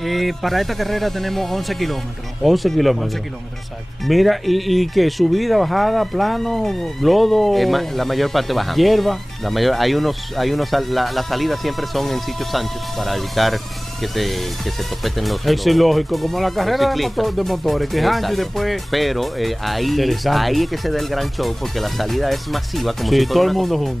Eh, para esta carrera tenemos 11 kilómetros. 11 kilómetros. 11 kilómetros, exacto. Mira, ¿y, y qué? ¿Subida, bajada, plano, lodo, Eh, ma- la mayor parte bajando. hierba? La mayor, hay unos, hay unos, sal- la- las salidas siempre son en sitios anchos para evitar que se, que se topeten los. Eso es los- lógico, como la carrera de, ciclistas. motor- de motores, que es ancho y después... Pero eh, ahí, ahí es que se da el gran show porque la salida es masiva, como, Sí, si, fuera todo el una, mundo junto.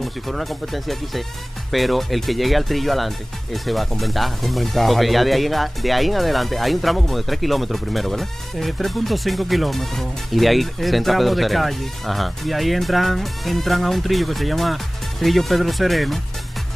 como si fuera una competencia XC, pero el que llegue al trillo adelante, ese va con ventaja. Con ventaja, Porque lo ya de ahí, en, de ahí en adelante hay un tramo como de 3 kilómetros primero, ¿verdad? Eh, 3.5 kilómetros. Y de ahí el, se entra tramo Pedro de Sereno. calle. Ajá. Y ahí entran, entran a un trillo que se llama Trillo Pedro Sereno,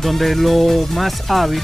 donde los más hábil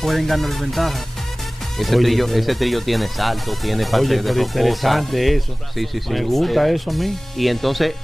pueden ganar ventaja. Ese, Oye, trillo, pero- ese trillo tiene salto, tiene parte Oye, de interesante eso. Sí, sí, sí. Me gusta Eh, eso a mí. Y entonces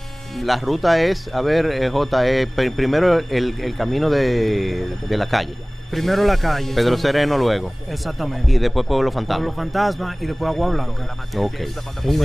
la ruta es, a ver, eh, J, eh, pr- primero el, el camino de, de la calle. Primero la calle. Pedro son- Sereno luego. Exactamente. Y después Pueblo Fantasma. Pueblo Fantasma y después Agua Blanca. Ok.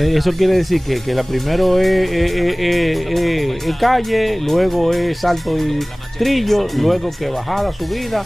Eso quiere decir que, que la primero es, es- es- es- es calle, luego es salto y trillo, luego que bajada, subida.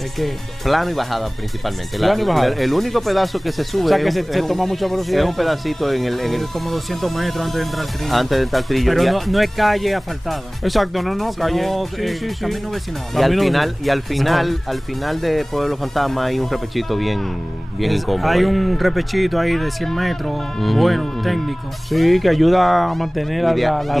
Es que, Plano y bajada principalmente. La- Plano y bajada. El, el único pedazo que se sube o sea es que un- se, es se un- toma mucha velocidad. es un pedacito en el, en el- como 200 metros antes de entrar al trillo. antes de entrar al trillo. Pero no, no es calle asfaltada. Exacto, no, no, sino, calle. eh, Sí, sí, sí. Camino vecinal. y al final, y al final, al final de Pueblo Fantasma hay un repechito bien, bien Es- incómodo. hay ahí. un repechito ahí de 100 metros, bueno, técnico. Sí, que ayuda a mantener y de, la, la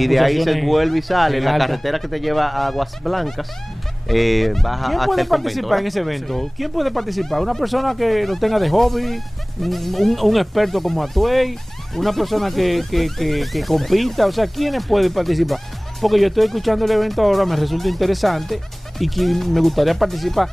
y de ahí se vuelve y sale en la alta. carretera que te lleva a Aguas Blancas. eh, baja ¿Quién hasta puede el convento, participar en ese evento? ¿Quién puede participar? ¿Una persona que lo tenga de hobby? ¿Un, un- un experto como Atuey? ¿Una persona que, que, que, que compita? O sea, ¿quiénes pueden participar? Porque yo estoy escuchando el evento ahora, me resulta interesante y que me gustaría participar.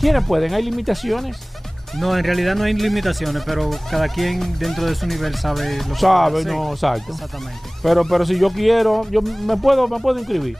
¿Quiénes pueden? ¿Hay limitaciones? No, en realidad no hay limitaciones, pero cada quien dentro de su nivel sabe lo que Sabe, puede hacer. no, exacto. Exactamente. Pero, pero si yo quiero, yo me puedo, me puedo inscribir.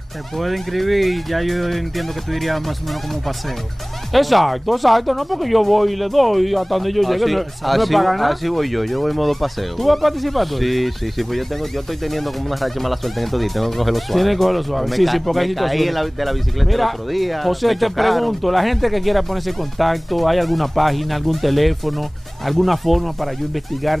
Te puede inscribir y ya yo entiendo que tú irías más o menos como un paseo. Exacto, exacto. No porque yo voy y le doy hasta donde yo llegue. Así, no, no es así- para ganar. así voy yo, yo voy en modo paseo. ¿Tú vas a participar tú? Sí, sí, sí, pues yo tengo, yo estoy teniendo como una racha mala suerte en estos días, tengo que cogerlo suave. Tiene que cogerlo suave. Me Sí, sí, porque hay caí situaciones. en la- de la bicicleta Mira, el otro día. José, te chocaron. pregunto, la gente que quiera ponerse en contacto, ¿hay alguna página, algún teléfono, alguna forma para yo investigar,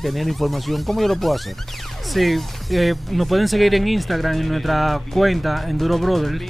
tener información? ¿Cómo yo lo puedo hacer? Sí, eh, nos pueden seguir en Instagram en nuestra cuenta Enduro Brothers.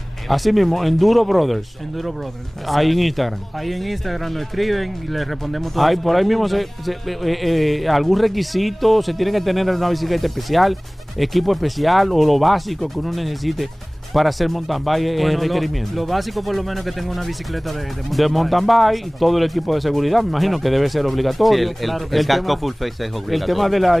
Así mismo, Enduro Brothers, Enduro Brothers. ahí en Instagram. Ahí en Instagram nos escriben y les respondemos todo. Ahí, por ahí mismo, se, se- eh, eh, algún requisito, se tiene que tener una bicicleta especial, equipo especial o lo básico que uno necesite para hacer mountain bike es Bueno, el lo- requerimiento. Lo, básico por lo menos que tenga una bicicleta de, de mountain de mountain bike y todo el equipo de seguridad, me imagino que debe ser Sí, obligatorio. el, el- claro el El casco tema- full face es El obligatorio. tema de la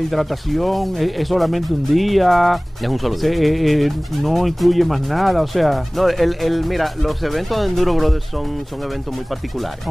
hidratación es, es solamente un día, Es un solo se- día. eh, eh, no incluye más nada, o sea, No, el, el- mira, los eventos de Enduro Brothers son, son eventos muy particulares.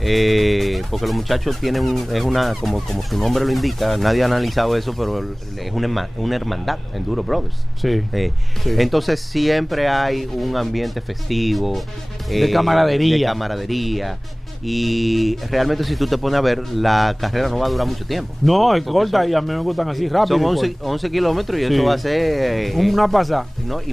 Eh, porque los muchachos tienen, un- es una, como, como su nombre lo indica, nadie ha analizado eso, pero es una, una hermandad, Enduro Brothers. Sí. Eh, Sí. Entonces siempre hay un ambiente festivo. De camaradería. De camaradería. Y realmente si tú te pones a ver, la carrera no va a durar mucho tiempo. No, es corta y a mí me gustan así rápido. Son y 11, corto. 11 kilómetros y Sí. eso va a ser... eh, Una pasada. ¿no? Y,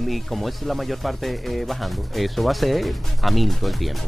mi- como es la mayor parte eh, bajando, eso va a ser a mil todo el tiempo.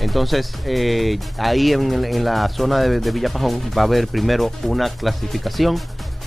Entonces, eh, ahí en, en la zona de, de Villapajón va a haber primero una clasificación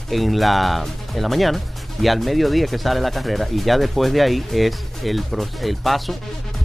en la, en la mañana y al mediodía que sale la carrera y ya después de ahí es el, el paso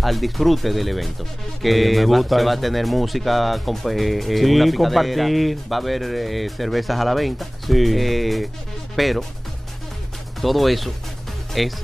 al disfrute del evento que va- se va a tener música comp- eh, eh, Sí, una picadera, compartir. va a haber eh, cervezas a la venta Sí. eh, pero todo eso es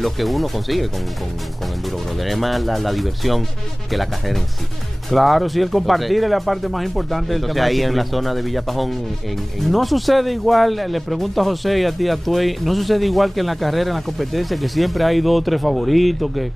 lo que uno consigue con, con, con Enduro Brother. Es más la, la diversión que la carrera en sí. Claro, sí, el compartir Entonces- es la parte más importante del Entonces tema. del ahí en la zona de Villapajón, en, en- No sucede igual, le pregunto a José y a ti, a Tuey, no sucede igual que en la carrera, en la competencia, que siempre hay dos o tres favoritos, que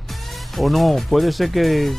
o no, puede ser que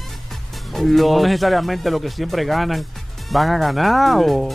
no necesariamente los que siempre ganan van a ganar o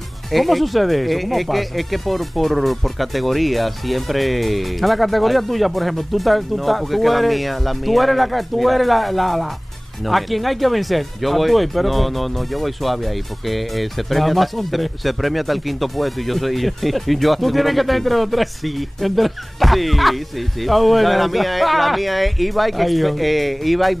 ¿cómo Eh, sucede eso? eh, ¿Cómo es, pasa? que, es que por, por, por categoría siempre... en la categoría hay- tuya, por ejemplo, tú, estás- tú, No, tú la eres, mía- la tú eres la, tú eres la, la- la- No, a mira. quien hay que vencer. Yo voy, pero no, que- no, no, yo voy suave ahí porque eh, se, premia hasta, se, premia hasta el quinto puesto y yo soy y y yo tú tienes que estar entre los tres. Sí. Entre- Sí, sí, No, la, mía es, la mía es e-bike, Ay, eh, e-bike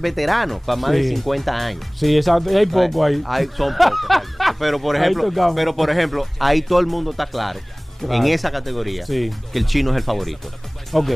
veterano para más de Sí. 50 años. Sí, exacto, y hay poco ahí. Hay, son pocos. pero por ejemplo, pero por ejemplo, ahí todo el mundo está claro, Claro. en esa categoría Sí. que el chino es el favorito. Ok.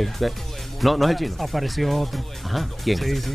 No, no es el chino. Apareció otro. Ajá, ¿quién? Sí, sí.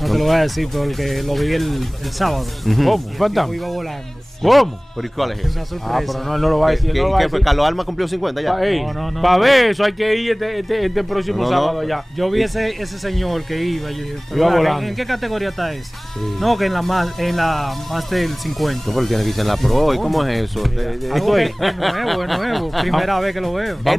No te lo voy a decir porque lo vi el, el sábado. Ujú. ¿Cómo? El iba volando. ¿Cómo? ¿Pero y cuál es una sorpresa. Ah, pero no, él no lo va a decir. ¿Qué, no qué fue? decir. Carlos Alma cumplió 50 ya. Pa- ey, No, no, no. pa' ver eso hay que ir este, este, este próximo No, no, sábado no. allá. Yo vi ese, ese señor que iba. Yo dije, pero Iba ¿en- volando. ¿en, qué categoría está ese? Sí. No, que en la más, en la más del 50. No, pero tiene que irse en la pro. ¿Y cómo es eso? De- de- Ah, es, es nuevo, es nuevo. Primera vez que lo veo. ¿Es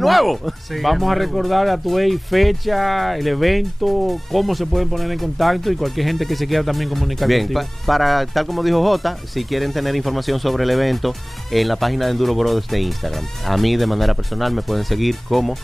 nuevo? Sí, Vamos es a nuevo. recordar a tu fecha, el evento, cómo se pueden poner en contacto y cualquier gente que se quiera también comunicar Bien, contigo. pa- para tal como dijo Jota, si quieren tener información sobre el evento, en la página de Enduro Brothers de Instagram. A mí de manera personal me pueden seguir como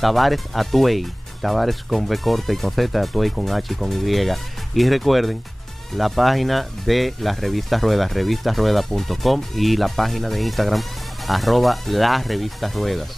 Tavares Atuey. Tavares con B corta y con Z, Atuey con H y con Y. Y recuerden la página de las revistas Ruedas, revistasruedas.com y la página de Instagram arroba las revistas ruedas.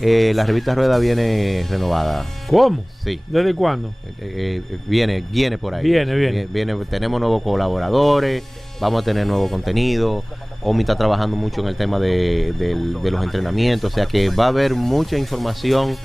Eh, la revista Rueda viene renovada. ¿Cómo? Sí. ¿Desde cuándo? Eh, eh, viene, viene por ahí. Viene, viene. Viene- tenemos nuevos colaboradores, vamos a tener nuevo contenido. Omi está trabajando mucho en el tema de, los entrenamientos, o sea que va a haber mucha información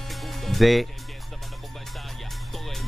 de,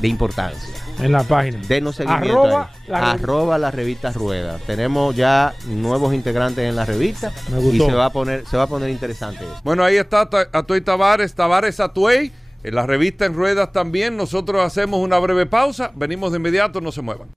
de importancia. En la página. Denos seguimiento Arroba ahí. la revi- Arroba la revista Rueda. Tenemos ya nuevos integrantes en la revista Me y gustó. se va a poner, se va a poner interesante eso. Bueno, ahí está Atuey Tavares, Tavares Atuey. En la revista En Ruedas también. Nosotros hacemos una breve pausa. Venimos de inmediato, no se muevan.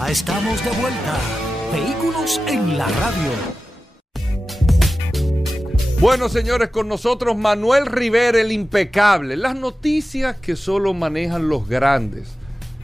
Ya estamos de vuelta. Vehículos en la radio. Bueno, señores, con nosotros Manuel Rivera, el impecable. Las noticias que solo manejan los grandes.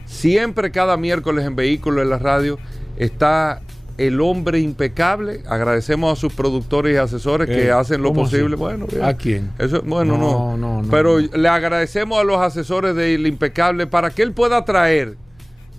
Siempre, cada miércoles en Vehículos en la Radio, está el hombre impecable. Agradecemos a sus productores y asesores que Eh, hacen lo ¿cómo posible. así? Bueno, bien. ¿A quién? Eso, bueno, no. No, no, no, Pero no. le agradecemos a los asesores del impecable para que él pueda traer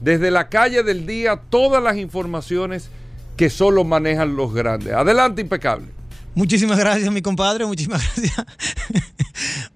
desde la calle del día todas las informaciones que solo manejan los grandes. Adelante, impecable. Muchísimas gracias, mi compadre. Muchísimas gracias.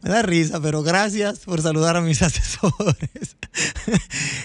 Me da risa, pero gracias por saludar a mis asesores.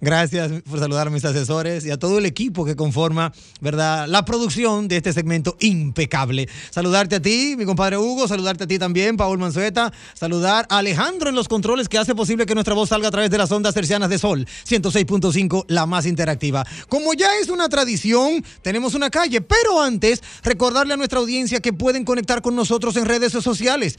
gracias por saludar a mis asesores y a todo el equipo que conforma, ¿verdad? La producción de este segmento impecable. Saludarte a ti, mi compadre Hugo, saludarte a ti también, Paul Manzueta, saludar a Alejandro en los controles que hace posible que nuestra voz salga a través de las ondas tercianas de Sol, 106.5, la más interactiva. Como ya es una tradición, tenemos una calle, pero antes, recordarle a nuestra audiencia que pueden conectar con nosotros en redes sociales.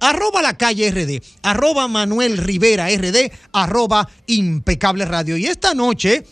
Arroba la calle RD arroba Manuel Rivera RD, arroba Impecable Radio. Y esta noche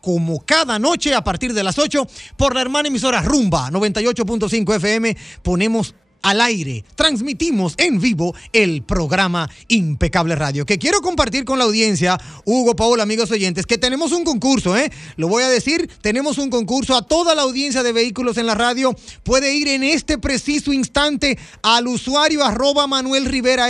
como cada noche a partir de las 8 por la hermana emisora Rumba 98.5 FM ponemos al aire, transmitimos en vivo el programa Impecable Radio, que quiero compartir con la audiencia, Hugo, Paola, amigos oyentes, que tenemos un concurso, ¿eh? Lo voy a decir, tenemos un concurso a toda la audiencia de vehículos en la radio, puede ir en este preciso instante al usuario arroba Manuel Rivera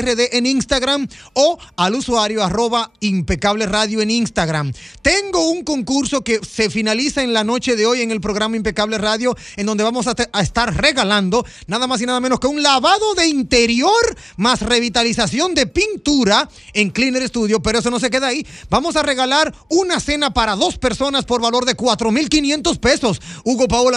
RD en Instagram o al usuario arroba Impecable Radio en Instagram. Tengo un concurso que se finaliza en la noche de hoy en el programa Impecable Radio, en donde vamos a, estar regalando nada más y nada menos que un lavado de interior más revitalización de pintura en Cleaner Studio, pero eso no se queda ahí. Vamos a regalar una cena para dos personas por valor de 4.500 pesos. Hugo Paola,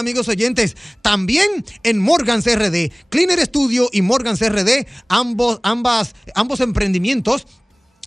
amigos oyentes, también en Morgan CRD, Cleaner Studio y Morgan CRD, ambos, ambas, ambos emprendimientos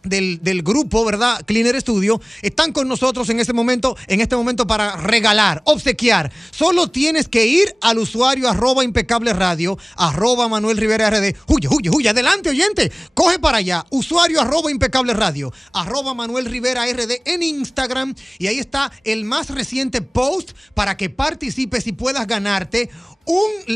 del, del grupo, ¿verdad? Cleaner Studio, están con nosotros en este momento, en este momento para regalar, obsequiar. Solo tienes que ir al usuario arroba impecable radio, arroba Manuel Rivera RD. Huye, huye, huye, adelante, oyente. Coge para allá, usuario arroba impecable radio, arroba Manuel Rivera RD en Instagram. Y ahí está el más reciente post para que participes y puedas ganarte un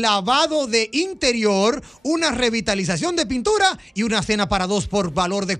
lavado de interior, una revitalización de pintura y una cena para dos por valor de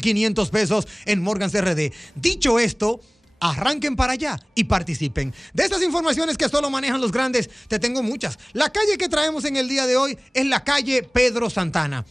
4.500 pesos en Morgan CRD. Dicho esto, arranquen para allá y participen. De estas informaciones que solo manejan los grandes, te tengo muchas. La calle que traemos en el día de hoy es la calle Pedro Santana.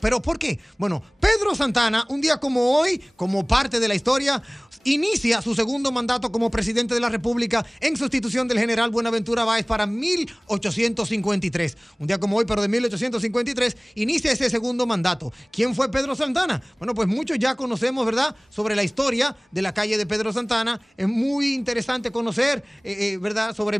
¿Pero por qué? Bueno, Pedro Santana, un día como hoy, como parte de la historia, inicia su segundo mandato como presidente de la República en sustitución del general Buenaventura Báez para 1853. Un día como hoy, pero de 1853, inicia ese segundo mandato. ¿Quién fue Pedro Santana? Bueno, pues muchos ya conocemos, ¿verdad?, sobre la historia de la calle de Pedro Santana. Es muy interesante conocer, eh, eh, ¿verdad?, sobre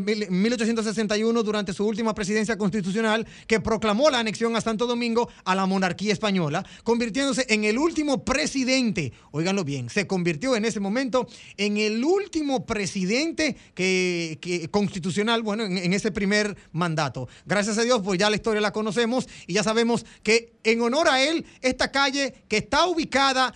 mil- 1861, durante su última presidencia constitucional, que proclamó la anexión a Santo Domingo a la monarquía española, convirtiéndose en el último presidente, óiganlo bien, se convirtió en ese momento en el último presidente que, constitucional, bueno, en, ese primer mandato. Gracias a Dios, pues ya la historia la conocemos y ya sabemos que en honor a él, esta calle que está ubicada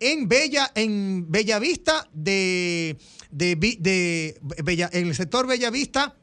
en Bella, en Bellavista de, de, de Bella, en el sector Bellavista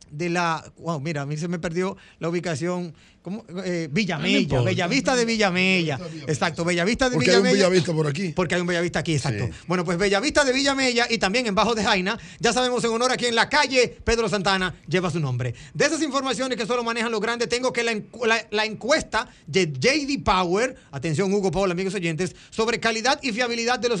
de la. Wow, mira, a mí se me perdió la ubicación. ¿Cómo? Eh, Villamella. Bellavista de Villamella. Exacto, Bellavista de Porque hay un Villamella. Villavista por aquí. Porque hay un Bellavista aquí, exacto. Bueno, pues Bellavista de Villamella y también en Bajo de Jaina, ya sabemos en honor aquí en la calle Pedro Santana lleva su nombre. De esas informaciones que solo manejan los grandes, tengo que la, encu- la- la encuesta de JD Power, atención Hugo Paul, amigos oyentes, sobre calidad y fiabilidad de los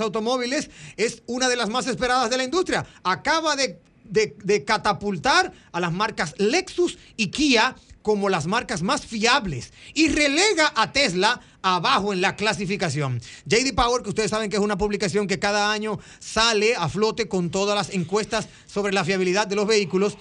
automóviles es una de las más esperadas de la industria. Acaba de de, de catapultar a las marcas Lexus y Kia como las marcas más fiables y relega a Tesla abajo en la clasificación. JD Power, que ustedes saben que es una publicación que cada año sale a flote con todas las encuestas sobre la fiabilidad de los vehículos,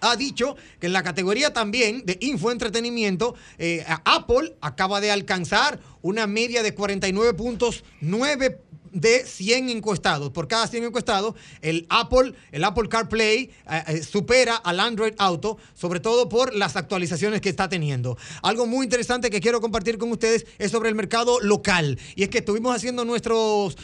ha dicho que en la categoría también de infoentretenimiento, eh, Apple acaba de alcanzar una media de 49.9 de 100 encuestados. Por cada 100 encuestados, el Apple, el Apple CarPlay eh, eh, supera al Android Auto, sobre todo por las actualizaciones que está teniendo. Algo muy interesante que quiero compartir con ustedes es sobre el mercado local. Y es que estuvimos haciendo nuestros,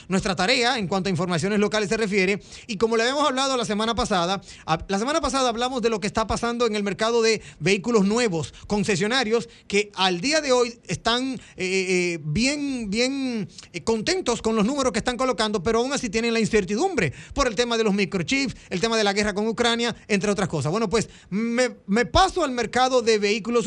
nuestra tarea en cuanto a informaciones locales se refiere. Y como le habíamos hablado la semana pasada, la semana pasada hablamos de lo que está pasando en el mercado de vehículos nuevos, concesionarios que al día de hoy están eh, eh, bien, bien contentos con los números que están colocando, pero aún así tienen la incertidumbre por el tema de los microchips, el tema de la guerra con Ucrania, entre otras cosas. Bueno, pues me, me paso al mercado de vehículos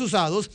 usados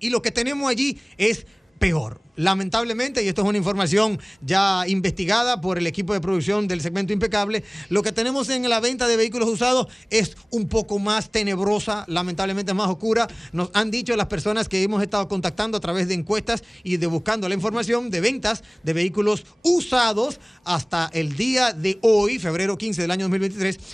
y lo que tenemos allí es peor. Lamentablemente, y esto es una información ya investigada por el equipo de producción del segmento impecable, lo que tenemos en la venta de vehículos usados es un poco más tenebrosa, lamentablemente más oscura. Nos han dicho las personas que hemos estado contactando a través de encuestas y de buscando la información de ventas de vehículos usados hasta el día de hoy, febrero 15 del año 2023,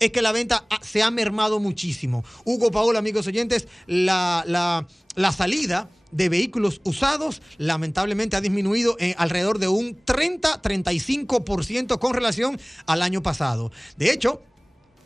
es que la venta se ha mermado muchísimo. Hugo Paola, amigos oyentes, la, la, la salida de vehículos usados lamentablemente ha disminuido en alrededor de un 30-35% con relación al año pasado. De hecho,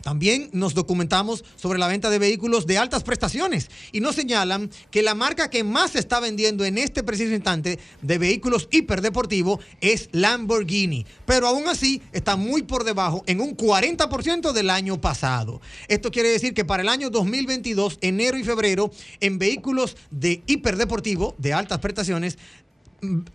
También nos documentamos sobre la venta de vehículos de altas prestaciones y nos señalan que la marca que más se está vendiendo en este preciso instante de vehículos hiperdeportivos es Lamborghini, pero aún así está muy por debajo en un 40% del año pasado. Esto quiere decir que para el año 2022, enero y febrero, en vehículos de hiperdeportivo de altas prestaciones,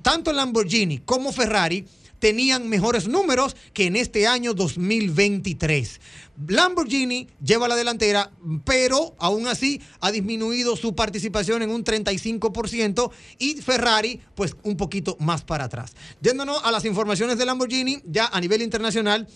tanto Lamborghini como Ferrari tenían mejores números que en este año 2023. Lamborghini lleva la delantera, pero aún así ha disminuido su participación en un 35% y Ferrari pues un poquito más para atrás. Yéndonos a las informaciones de Lamborghini, ya a nivel internacional,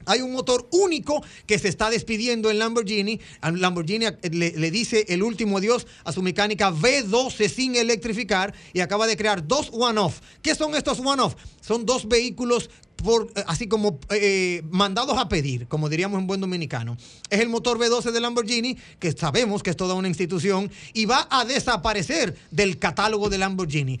hay un motor único que se está despidiendo en Lamborghini. Lamborghini le, le, dice el último adiós a su mecánica V12 sin electrificar y acaba de crear dos one-off. ¿Qué son estos one-off? Son dos vehículos por, así como eh, mandados a pedir, como diríamos en buen dominicano. Es el motor V12 de Lamborghini, que sabemos que es toda una institución, y va a desaparecer del catálogo de Lamborghini.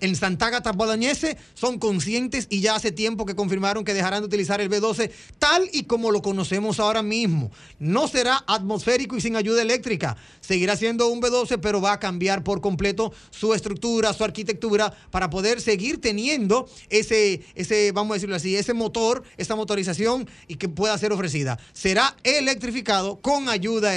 En Sant'Agata Bolognese son conscientes y ya hace tiempo que confirmaron que dejarán de utilizar el V12 tal y como lo conocemos ahora mismo. No será atmosférico y sin ayuda eléctrica. Seguirá siendo un V12, pero va a cambiar por completo su estructura, su arquitectura, para poder seguir teniendo ese, ese vamos a decirlo así, ese motor, esta motorización y que pueda ser ofrecida. Será electrificado con ayuda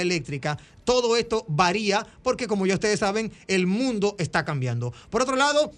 eléctrica. Todo esto varía porque como ya ustedes saben, el mundo está cambiando. Por otro lado,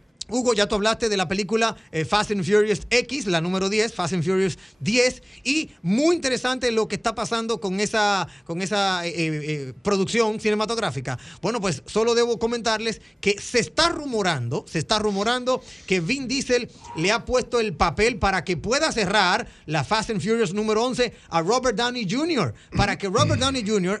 Hugo, ya tú hablaste de la película eh, Fast and Furious X, la número 10, Fast and Furious 10, y muy interesante lo que está pasando con esa, con esa eh, eh, producción cinematográfica. Bueno, pues solo debo comentarles que se está rumorando, se está rumorando que Vin Diesel le ha puesto el papel para que pueda cerrar la Fast and Furious número 11 a Robert Downey Jr., para que Robert Downey Jr.,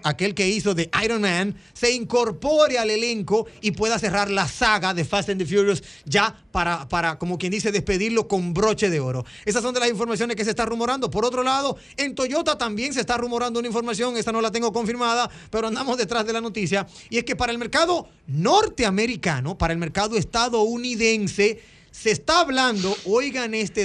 aquel que hizo de Iron Man, se incorpore al elenco y pueda cerrar la saga de Fast and the Furious ya para, para, como quien dice, despedirlo con broche de oro. Esas son de las informaciones que se está rumorando. Por otro lado, en Toyota también se está rumorando una información, esta no la tengo confirmada, pero andamos detrás de la noticia, y es que para el mercado norteamericano, para el mercado estadounidense, se está hablando, oigan este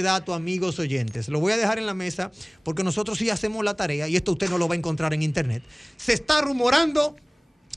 dato amigos oyentes, lo voy a dejar en la mesa porque nosotros sí hacemos la tarea y esto usted no lo va a encontrar en internet. Se está rumorando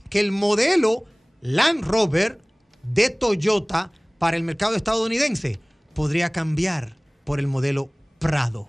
que el modelo Land Rover de Toyota para el mercado estadounidense podría cambiar por el modelo Prado.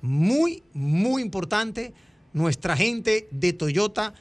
Muy, muy importante. Nuestra gente de Toyota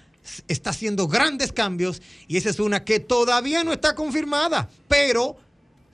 está haciendo grandes cambios y esa es una que todavía no está confirmada, pero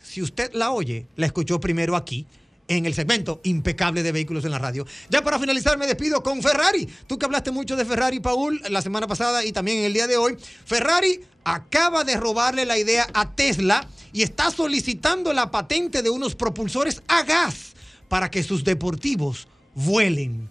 si usted la oye, la escuchó primero aquí en el segmento impecable de vehículos en la radio. Ya para finalizar me despido con Ferrari. Tú que hablaste mucho de Ferrari, Paul, la semana pasada y también en el día de hoy. Ferrari acaba de robarle la idea a Tesla y está solicitando la patente de unos propulsores a gas para que sus deportivos vuelen.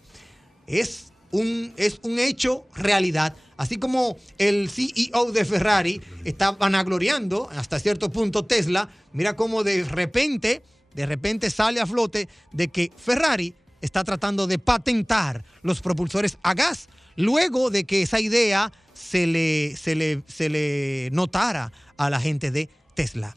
Es un, es un hecho realidad. Así como el CEO de Ferrari está vanagloriando hasta cierto punto Tesla, mira cómo de repente, de repente sale a flote de que Ferrari está tratando de patentar los propulsores a gas, luego de que esa idea se le, se le, se le notara a la gente de Tesla.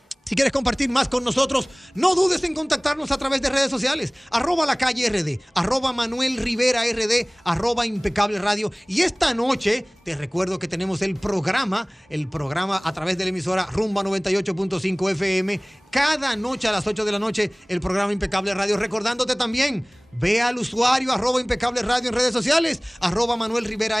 Si quieres compartir más con nosotros, no dudes en contactarnos a través de redes sociales. Arroba la calle RD, arroba Manuel Rivera RD, arroba Impecable Radio. Y esta noche te recuerdo que tenemos el programa, el programa a través de la emisora Rumba 98.5 FM. Cada noche a las 8 de la noche, el programa Impecable Radio. Recordándote también, ve al usuario arroba Impecable Radio en redes sociales, arroba Manuel Rivera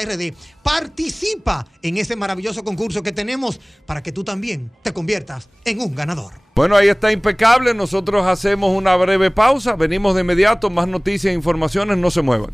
RD. Participa en ese maravilloso concurso que tenemos para que tú también te conviertas en un ganador. Bueno, ahí está impecable. Nosotros hacemos una breve pausa. Venimos de inmediato. Más noticias e informaciones. No se muevan.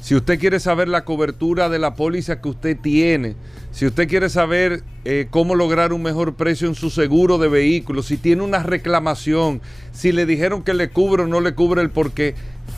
Si usted quiere saber la cobertura de la póliza que usted tiene, si usted quiere saber eh, cómo lograr un mejor precio en su seguro de vehículos, si tiene una reclamación, si le dijeron que le cubre o no le cubre el porqué,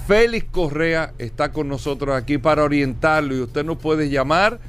Félix Correa está con nosotros aquí para orientarlo y usted nos puede llamar,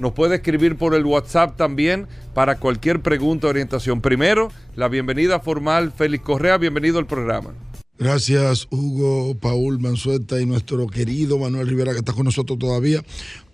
nos puede escribir por el WhatsApp también para cualquier pregunta o orientación. Primero, la bienvenida formal, Félix Correa, bienvenido al programa. Gracias Hugo, Paul Manzueta y nuestro querido Manuel Rivera que está con nosotros todavía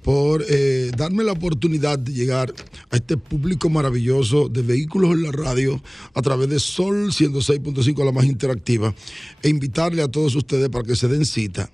por eh, darme la oportunidad de llegar a este público maravilloso de vehículos en la radio a través de Sol 106.5, la más interactiva, e invitarle a todos ustedes para que se den cita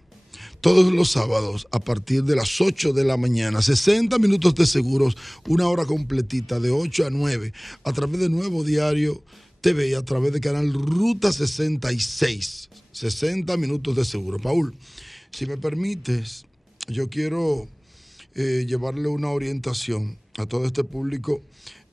todos los sábados a partir de las 8 de la mañana. 60 minutos de seguros, una hora completita de 8 a 9 a través de Nuevo Diario TV a través de canal Ruta 66. 60 minutos de seguro. Paul, si me permites, yo quiero eh, llevarle una orientación a todo este público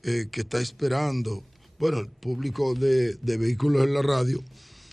eh, que está esperando, bueno, el público de, de vehículos en la radio,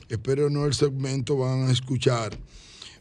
espero no el segmento, van a escuchar.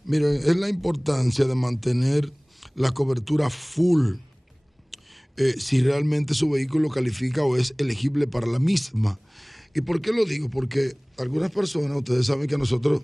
Miren, es la importancia de mantener la cobertura full eh, si realmente su vehículo califica o es elegible para la misma. ¿Y por qué lo digo? Porque algunas personas, ustedes saben que a nosotros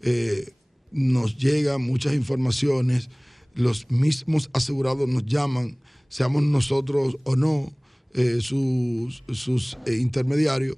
eh, nos llegan muchas informaciones, los mismos asegurados nos llaman, seamos nosotros o no eh, sus, sus eh, intermediarios,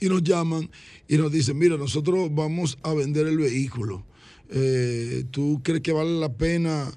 y nos llaman y nos dicen, mira, nosotros vamos a vender el vehículo. Eh, ¿Tú crees que vale la pena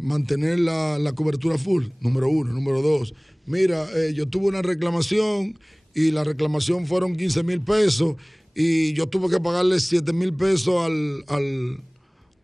mantener la, la cobertura full? Número uno. Número dos, mira, yo tuve una reclamación y la reclamación fueron 15 mil pesos y yo tuve que pagarle 7 mil pesos al, al,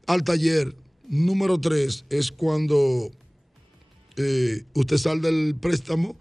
al taller. Número tres es cuando eh, usted sale del préstamo,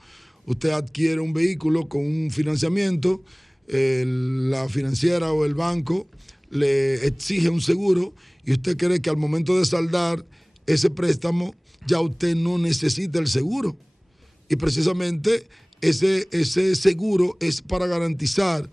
usted adquiere un vehículo con un financiamiento, la financiera o el banco le exige un seguro y usted cree que al momento de saldar ese préstamo ya usted no necesita el seguro. Y precisamente ese, ese seguro es para garantizar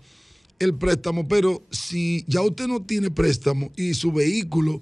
el préstamo, pero si ya usted no tiene préstamo y su vehículo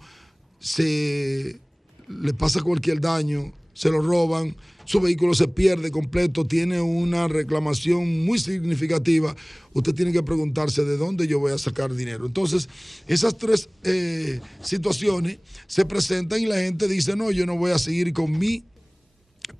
se le pasa cualquier daño, se lo roban, su vehículo se pierde completo, tiene una reclamación muy significativa, usted tiene que preguntarse de dónde yo voy a sacar dinero. Entonces, esas tres eh, situaciones se presentan y la gente dice, no, yo no voy a seguir con mi,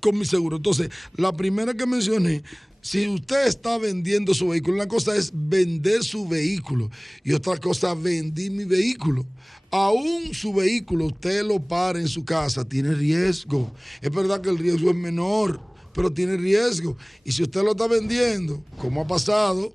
con mi seguro. Entonces, la primera que mencioné, si usted está vendiendo su vehículo, una cosa es vender su vehículo y otra cosa vendí mi vehículo. Aún su vehículo usted lo para en su casa, tiene riesgo. Es verdad que el riesgo es menor, pero tiene riesgo. Y si usted lo está vendiendo, como ha pasado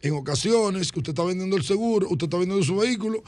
en ocasiones, que usted está vendiendo el seguro, usted está vendiendo su vehículo,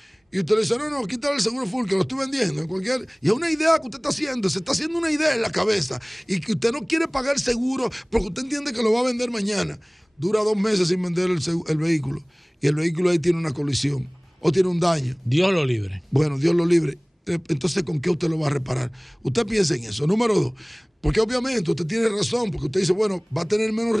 y usted le dice, no, no, quítale el seguro full, que lo estoy vendiendo en cualquier... Y es una idea que usted está haciendo, se está haciendo una idea en la cabeza, y que usted no quiere pagar seguro porque usted entiende que lo va a vender mañana. Dura dos meses sin vender el, el vehículo, y el vehículo ahí tiene una colisión, o tiene un daño. Dios lo libre. Bueno, Dios lo libre. Eh, Entonces, ¿con qué usted lo va a reparar? Usted piensa en eso. Número dos, porque obviamente usted tiene razón, porque usted dice, bueno, va a tener menos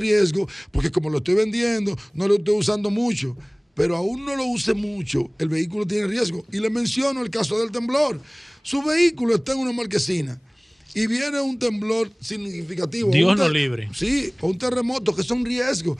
riesgo, porque como lo estoy vendiendo, no lo estoy usando mucho. Pero aún no lo use mucho, el vehículo tiene riesgo. Y le menciono el caso del temblor. Su vehículo está en una marquesina y viene un temblor significativo. Dios nos libre. Sí, o un terremoto, que son riesgos.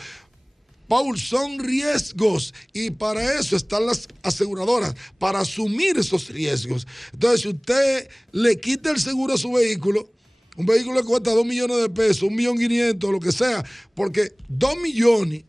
Paul, son riesgos y para eso están las aseguradoras, para asumir esos riesgos. Entonces, si usted le quita el seguro a su vehículo, un vehículo que cuesta 2 millones de pesos, un millón quinientos, lo que sea, porque 2 millones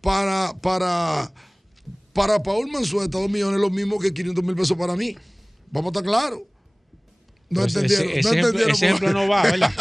para, para, para Paul Manzueta, 2 millones es lo mismo que 500 mil pesos para mí. Vamos a estar claros. No Pues entendieron. ese, ese no entendieron ese ejemplo no va, ¿verdad?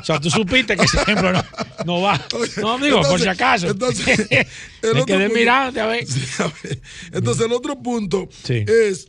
O sea, tú supiste que ese ejemplo no, no va. No, digo, por si Entonces- acaso. entonces, el Me otro quedé punto- mirando, a ver. A ver. Entonces, el otro punto Sí. es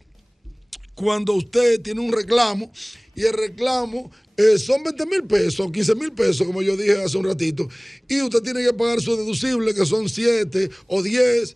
cuando usted tiene un reclamo y el reclamo eh, son 20 mil pesos, 15 mil pesos, como yo dije hace un ratito, y usted tiene que pagar su deducible, que son 7 o 10.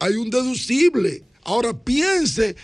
Hay un deducible. Ahora piense,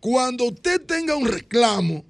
cuando usted tenga un reclamo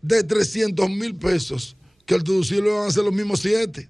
de 300 mil pesos, que el deducible van a ser los mismos 7.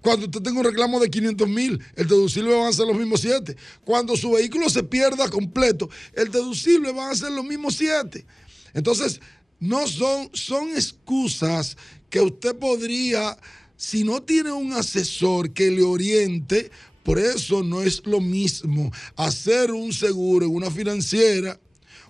Cuando usted tenga un reclamo de 500 mil, el deducible van a ser los mismos 7. Cuando su vehículo se pierda completo, el deducible van a ser los mismos 7. Entonces, no son, son excusas que usted podría, si no tiene un asesor que le oriente, por eso no es lo mismo hacer un seguro en una financiera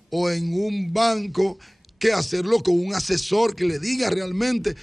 o en un banco que hacerlo con un asesor que le diga realmente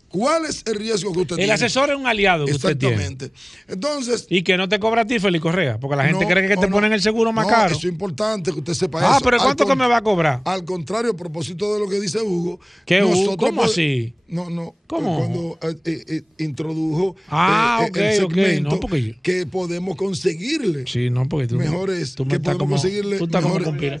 ¿Cuál es el riesgo que usted El tiene? asesor es un aliado que usted tiene. Exactamente. Entonces. Y que no te cobra a ti, Félix Correa, porque la gente no, cree que te no, ponen el seguro más no, caro. Eso es importante que usted sepa Ah, eso. pero Al ¿cuánto que me va a cobrar? Al contrario, a propósito de lo que dice Hugo. ¿Qué, Hugo? ¿Cómo así? No, no. ¿Cómo? Cuando eh, eh, eh, introdujo Ah, eh, ok, el ok. segmento No, porque yo- que podemos conseguirle. Sí, no, porque tú, Mejores, tú me que estás podemos como, conseguirle tú estás como mejores-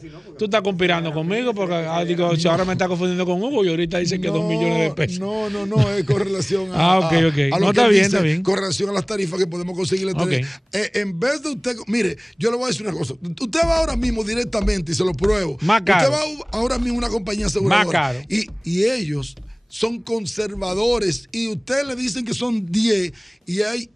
conspira- tú estás conspirando conmigo porque ah, digo, si ahora me está confundiendo con Hugo y ahorita dicen que dos millones de pesos. No, no, no, es con relación a, Ah, ok, a- ok. a lo No, que está él bien, dice, está bien. Con relación a las tarifas que podemos conseguirle. Ok. Eh, en vez de usted, mire, yo le voy a decir una cosa. Usted va ahora mismo directamente y se lo pruebo. Más caro. Usted va ahora mismo a una compañía aseguradora. Más caro. Y, y ellos son conservadores y usted le dicen que son 10 y hay,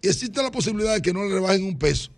existe la posibilidad de que no le rebajen un peso.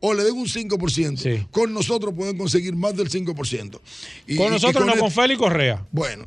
O le den un 5%. Con nosotros pueden conseguir más del 5%. Y- con y nosotros no, el- con Félix Correa. Bueno.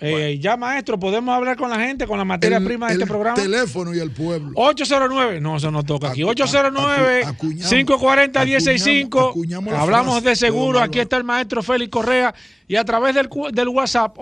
Eh, Ya, maestro, podemos hablar con la gente, con la materia el- prima de el este programa. teléfono y el pueblo. 809, no, eso no toca aquí. 809 acuñamos- 540 165. acuñamos la Hablamos frase, de seguro. Aquí está el maestro Félix Correa. Y a través del, del WhatsApp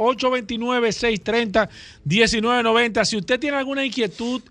829-630-1990. Si usted tiene alguna inquietud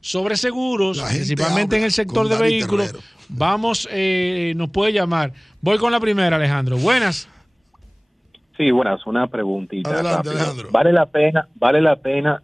sobre seguros, principalmente en el sector de vehículos, vamos, eh, nos puede llamar. Voy con la primera, Alejandro. Buenas. Sí, buenas, una preguntita. Adelante, rápido. Alejandro. ¿Vale la pena, vale la pena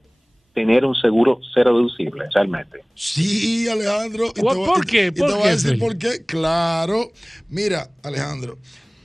tener un seguro cero deducible, realmente? Sí, Alejandro. y te ¿Por- voy- por qué? y te ¿Por voy qué, a decir por qué. Claro. Mira, Alejandro,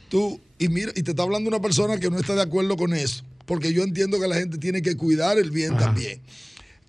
tú, y mira, y te está hablando una persona que no está de acuerdo con eso. Porque yo entiendo que la gente tiene que cuidar el bien también.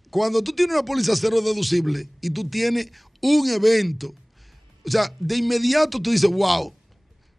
Cuando tú tienes una póliza cero deducible y tú tienes un evento, o sea, de inmediato tú dices, wow,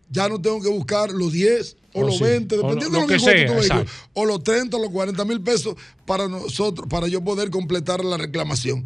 ya no tengo que buscar los 10 o Oh, los sí. 20, O dependiendo lo de lo que, sea, tu vehículo, o los 30 o los 40 mil pesos para nosotros, para yo poder completar la reclamación.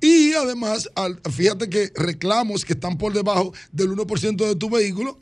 Y además, al- fíjate que reclamos que están por debajo del 1% de tu vehículo,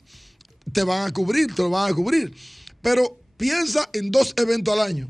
te van a cubrir, te lo van a cubrir. Pero piensa en dos eventos al año.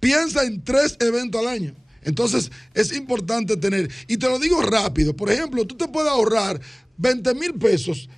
Piensa en tres eventos al año. Entonces es importante tener, y te lo digo rápido, por ejemplo, tú te puedes ahorrar 20 mil pesos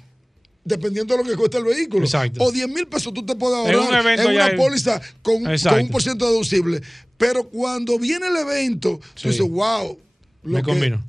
dependiendo de lo que cuesta el vehículo. Exacto. O 10 mil pesos tú te puedes En un ahorrar en, una hay- póliza con, un por ciento deducible. Pero cuando viene el evento, Sí. tú dices, wow. lo Me que- combino.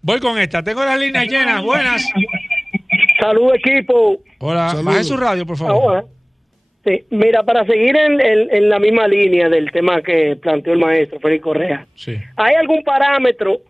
Voy con esta. Tengo las líneas llenas. Buenas. Salud, equipo. Hola. Baje su radio, por favor. Ahora, sí, mira, para seguir en, en- en la misma línea del tema que planteó el maestro Félix Correa, Sí. ¿hay algún parámetro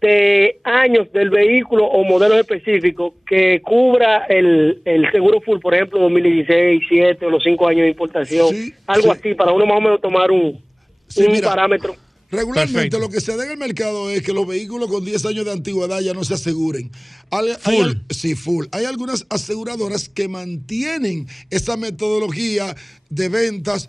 de años del vehículo o modelos específicos que cubra el, el seguro full, por ejemplo, 2016, 7 o los 5 años de importación? algo así, para uno más o menos tomar un, Sí, un mira, parámetro. Regularmente Perfecto. lo que se da en el mercado es que los vehículos con 10 años de antigüedad ya no se aseguren. Hay- hay Full. al- sí, full. Hay algunas aseguradoras que mantienen esa metodología de ventas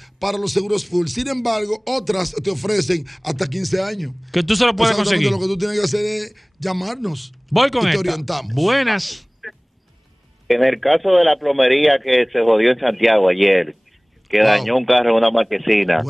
para los seguros full. Sin embargo, otras te ofrecen hasta 15 años. Que tú se lo puedes conseguir. Lo que tú tienes que hacer es llamarnos. Voy con y te orientamos. Buenas. En el caso de la plomería que se jodió en Santiago ayer, que dañó un carro en una marquesina,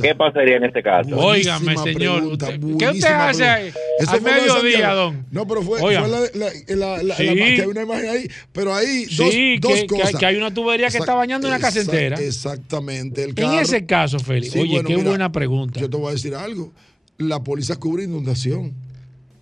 ¿qué pasaría en este caso? Óigame, señor. usted- ¿Qué usted hace ahí? Eso de mediodía, don? No, pero fue, fue la, la, la, la- Sí. la- que hay una imagen ahí, pero ahí dos, Sí, dos que, que- cosas. que hay una tubería que está bañando una exact- casa entera. Exactamente. El En carro- ese caso, Félix, Sí, oye, bueno, qué mira, buena pregunta. Yo te voy a decir algo. La póliza cubre inundación.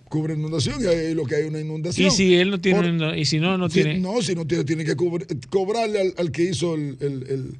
Cubre inundación y ahí lo que hay es una inundación. Y si él no tiene, Por- no- y si no, no Sí, tiene. no, si no tiene, tiene que cobrarle al, al que hizo el, el- el-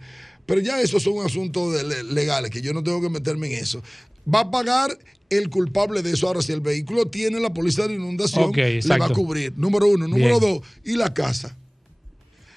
Pero ya eso son asuntos legales, que yo no tengo que meterme en eso. Va a pagar el culpable de eso. Ahora, si el vehículo tiene la póliza de inundación, Ok, le va a cubrir. Número uno. Número Bien. dos, y la casa.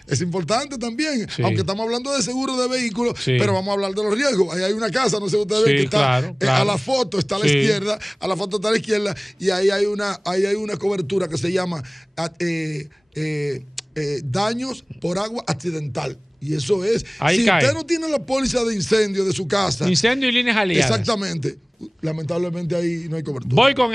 Es importante también, Sí. aunque estamos hablando de seguro de vehículos, Sí. pero vamos a hablar de los riesgos. Ahí hay una casa, no sé ustedes ven Sí, que está claro, eh, claro. a la foto, está a la izquierda, a la foto está a la izquierda, y ahí hay una, ahí hay una cobertura que se llama ah, eh, eh, eh, daños por agua accidental. Y eso es. Ahí si cae. usted no tiene la póliza de incendio de su casa. Incendio y líneas aliadas. Exactamente. Lamentablemente ahí no hay cobertura. Voy con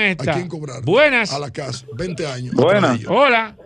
esta. ¿A quién cobrar? Buenas. A la casa. 20 años. Buenas. Hola.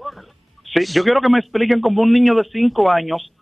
Sí, yo quiero que me expliquen como un niño de 5 años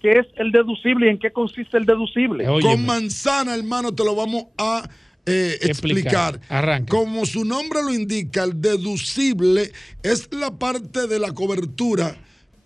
qué es el deducible y en qué consiste el deducible. Con manzana, hermano, te lo vamos a eh, explicar. Como su nombre lo indica, el deducible es la parte de la cobertura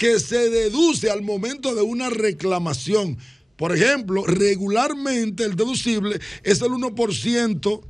que se deduce al momento de una reclamación. Por ejemplo, regularmente el deducible es el 1%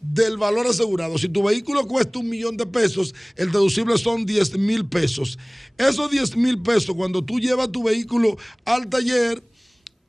del valor asegurado. Si tu vehículo cuesta un millón de pesos, el deducible son 10 mil pesos. Esos 10 mil pesos, cuando tú llevas tu vehículo al taller,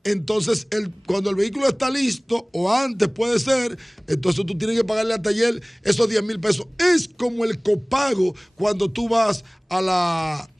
entonces el, cuando el vehículo está listo, o antes puede ser, entonces tú tienes que pagarle al taller esos 10 mil pesos. Es como el copago cuando tú vas a la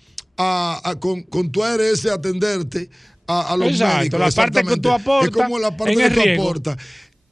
con, con, tu ARS a atenderte a, a los Exacto, médicos. la parte que tú aportas Es como la parte que tú aportas.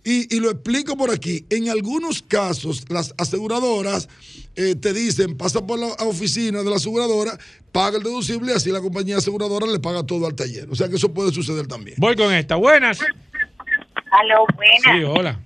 Y, y lo explico por aquí. En algunos casos, las aseguradoras eh, te dicen, pasa por la oficina de la aseguradora, paga el deducible y así la compañía aseguradora le paga todo al taller. O sea que eso puede suceder también. Voy con esta. Buenas. Aló, buenas. Sí, hola.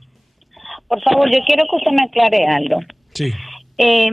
Por favor, yo quiero que usted me aclare algo. Sí. Eh,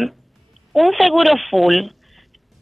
un seguro full,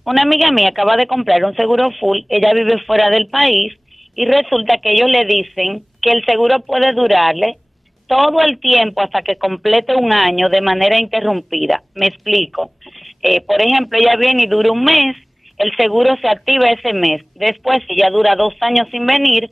una amiga mía acaba de comprar un seguro full, ella vive fuera del país y resulta que ellos le dicen que el seguro puede durarle todo el tiempo hasta que complete un año de manera interrumpida. Me explico. Eh, por ejemplo, ella viene y dura un mes, el seguro se activa ese mes. Después, si ya dura dos años sin venir,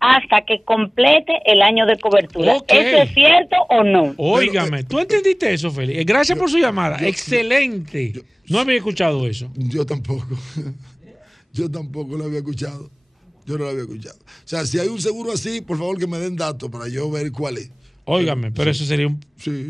hasta que complete el año de cobertura. ¿Eso es cierto o no? Óigame, ¿tú entendiste eso, Félix? Eh, Gracias por su llamada. Excelente. no había escuchado eso. Yo tampoco. Yo tampoco lo había escuchado. Yo no lo había escuchado. O sea, si hay un seguro así, por favor que me den datos para yo ver cuál es. Óigame, pero eso sería un-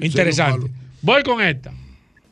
interesante. Voy con esta.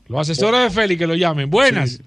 Los asesores de Félix que lo llamen. Buenas. Sí,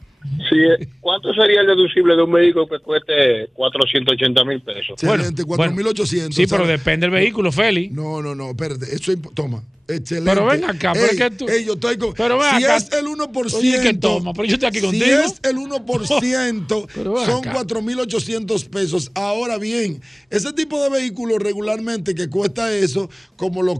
eh, ¿Cuánto sería el deducible de un vehículo que cueste 480 mil pesos? Excelente, 4.800. Sí, pero depende del vehículo, Félix. No, no, no, espérate. Eso es, toma. Excelente. Pero ven acá, pero Ey, que tú- ey, yo estoy con- Pero ven si acá. es el 1%. Oye, que toma, pero yo estoy aquí Si contigo. es el 1%, Pero ven son acá. 4.800 pesos. Ahora bien, ese tipo de vehículos regularmente que cuesta eso, como los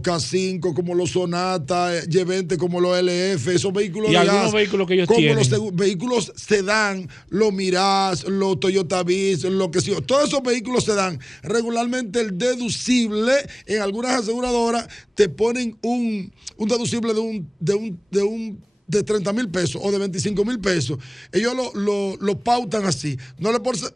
K5, como los Sonata, eh, G20, como los LF, esos vehículos Y de algunos gas, vehículos que ellos como tienen. los vehículos sedán, los Mirage, los Toyota Biz, lo que sea. Todos esos vehículos sedán. Regularmente el deducible en algunas aseguradoras te ponen un, un deducible de un, de un, de un de 30 mil pesos o de 25 mil pesos. Ellos lo, lo, lo pautan así. No le, porce-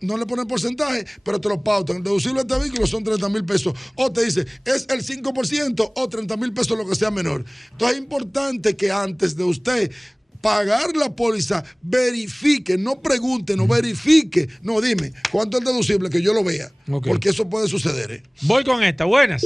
no le ponen porcentaje, pero te lo pautan. El deducible de este vehículo son 30 mil pesos. O te dice, es el 5% o 30 mil pesos lo que sea menor. Entonces es importante que antes de usted pagar la póliza, verifique, no pregunte, no verifique. No, dime, ¿cuánto es el deducible? Que yo lo vea. Porque eso puede suceder. ¿eh? Voy con esta. Buenas.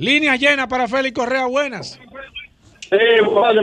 Línea llena para Félix Correa. Buenas. Sí, bueno,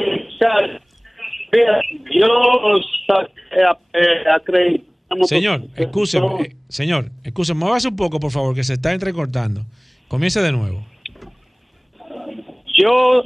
yo saqué, eh, acreditamos- Señor, escúcheme. eh, señor, escúcheme. Muévase un poco, por favor, que se está entrecortando. Comience de nuevo. Yo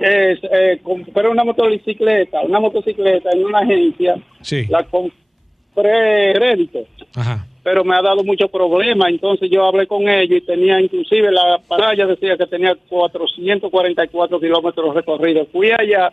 eh, eh, compré una motocicleta, una motocicleta en una agencia, Sí. la compré crédito, Ajá. Pero me ha dado mucho problema, entonces yo hablé con ellos y tenía inclusive la pantalla decía que tenía 444 kilómetros recorridos. Fui allá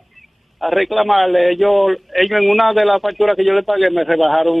a reclamarle, ellos, ellos en una de las facturas que yo le pagué me rebajaron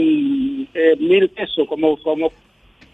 eh, mil pesos como como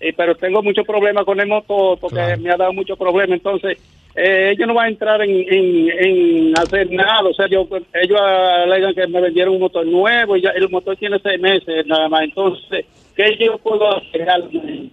eh, pero tengo mucho problema con el motor porque me ha dado mucho problema. Entonces eh, ellos no van a entrar en, en, en hacer nada. O sea yo ellos alegan que me vendieron un motor nuevo y ya el motor tiene seis meses nada más. Entonces ¿qué yo puedo hacer al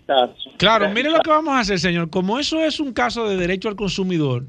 caso? Claro, mire lo que vamos a hacer, señor. Como eso es un caso de derecho al consumidor,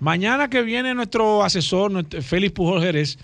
mañana que viene nuestro asesor, nuestro- Félix Pujol Jerez,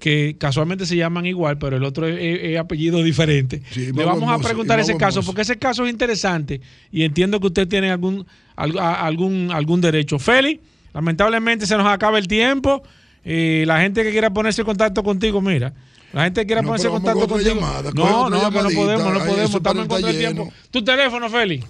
que casualmente se llaman igual, pero el otro es, es- es apellido diferente. Le vamos a preguntar ese caso, porque ese caso es interesante y entiendo que usted tiene algún, algún, algún derecho. Félix, lamentablemente se nos acaba el tiempo. Eh, la gente que quiera ponerse en contacto contigo, mira. La gente que quiera No, ponerse en contacto contigo. llamada, no, no, que no podemos, no podemos. eso Estamos en contra tiempo. Tu teléfono, Félix.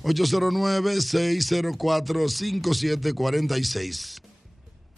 809-604-5746.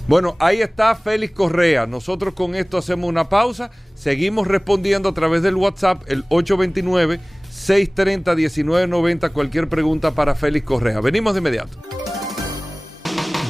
Bueno, ahí está Félix Correa. Nosotros con esto hacemos una pausa. Seguimos respondiendo a través del WhatsApp, el 829-630-1990. Cualquier pregunta para Félix Correa. Venimos de inmediato.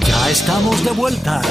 Ya estamos de vuelta.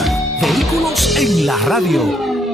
Vehículos en la radio.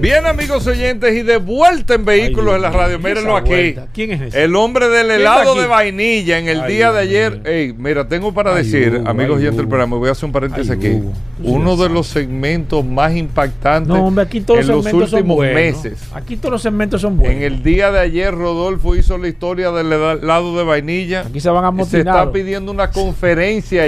Bien, amigos oyentes, y de vuelta en Vehículos en la Radio. Mírenlo aquí. ¿Quién es ese? El hombre del ¿Quién helado de vainilla en el Ay, día de ayer. Ey, mira, tengo para Ay, decir, Hugo, amigos oyentes del programa, voy a hacer un paréntesis aquí. Hugo. Uno de los segmentos más impactantes No, hombre, aquí todos en los son últimos buenos. meses. Aquí todos los segmentos son buenos. En el día de ayer, Rodolfo hizo la historia del helado de vainilla. Aquí se van a Se motinar. está pidiendo una conferencia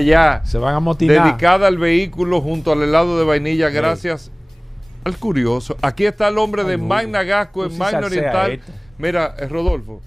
ya. Se van a motinar. Dedicada al vehículo junto al helado de vainilla, gracias al curioso. Aquí está el hombre de. Magna Gasco en Magna Oriental. Mira, eh, Rodolfo,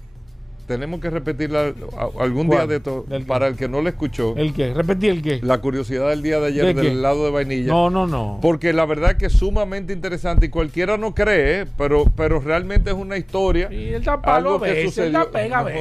tenemos que repetirla algún día de esto para el que no lo escuchó. ¿El qué? ¿Repetí el qué? La curiosidad del día de ayer ¿De del helado de vainilla. No, no, no. Porque la verdad que es sumamente interesante y cualquiera no cree, pero, pero realmente es una historia. Y él da palo algo que sucedió.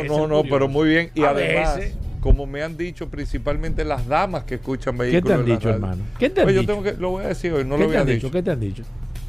no, no, pero muy bien. Y además. Como me han dicho principalmente las damas que escuchan ¿Qué vehículos. te han dicho, radio. hermano? ¿Qué te han Pues yo dicho? tengo que, lo voy a decir hoy, no ¿Qué lo te había han dicho. dicho? ¿Qué te han dicho?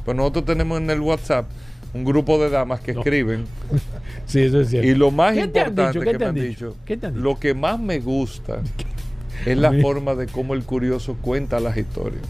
Pues nosotros tenemos en el WhatsApp un grupo de damas que escriben. Sí, eso es cierto. Y lo más ¿Qué te han importante dicho? ¿Qué que te me han dicho? ¿Qué lo que más me gusta es la forma de cómo el curioso cuenta las historias.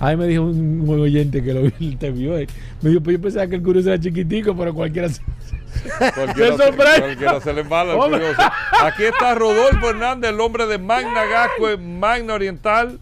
A mí me dijo un, un oyente que lo vi, te vio. eh. Me dijo, pues yo pensaba que el curioso era chiquitico, pero cualquiera se, Cualquiera, se cualquiera le curioso. Aquí está Rodolfo Hernández, el hombre de Magna Gasco en Magna Oriental.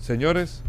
Señores,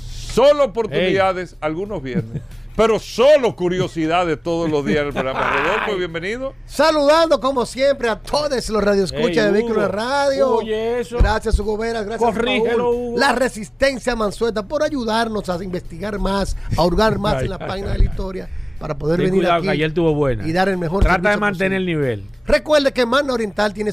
solo oportunidades, algunos viernes, pero solo curiosidades todos los días en el programa. Rodolfo, bienvenido. Saludando como siempre a todos los radioescuchas de Vehículos. Radio. ¿y eso? Gracias, Hugo Veras. Gracias, Corrígelo, Paul. Hugo. La Resistencia Mansueta por ayudarnos a investigar más, a hurgar más Ay, en la ay, página ay. de la historia para poder Ten venir cuidado, aquí que ayer tuvo buena. y dar el mejor Trata de mantener el nivel. Recuerde que Magna Oriental tiene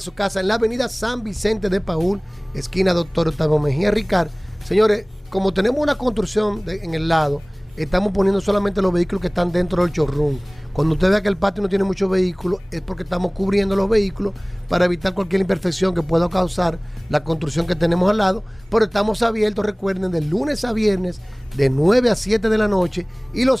su casa en la avenida San Vicente de Paul, esquina Doctor Octavio Mejía Ricard. Señores, como tenemos una construcción de- en el lado, estamos poniendo solamente los vehículos que están dentro del showroom. Cuando usted vea que el patio no tiene muchos vehículos, es porque estamos cubriendo los vehículos para evitar cualquier imperfección que pueda causar la construcción que tenemos al lado. Pero estamos abiertos, recuerden, de lunes a viernes, de 9 a 7 de la noche y los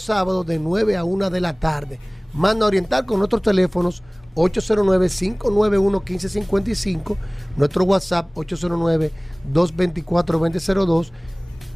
sábados de 9 a 1 de la tarde. Manda Oriental con nuestros teléfonos 809-591-1555, nuestro WhatsApp 809-224-2002,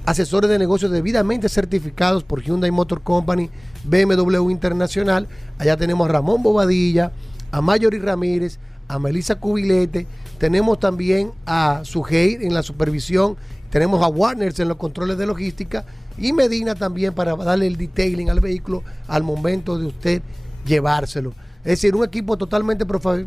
asesores de negocios debidamente certificados por Hyundai Motor Company, BMW Internacional. Allá tenemos a Ramón Bobadilla, a Mayori Ramírez, a Melissa Cubilete. Tenemos también a Sujei en la supervisión. Tenemos a Warners en los controles de logística. Y Medina también para darle el detailing al vehículo al momento de usted llevárselo. Es decir, un equipo totalmente profe-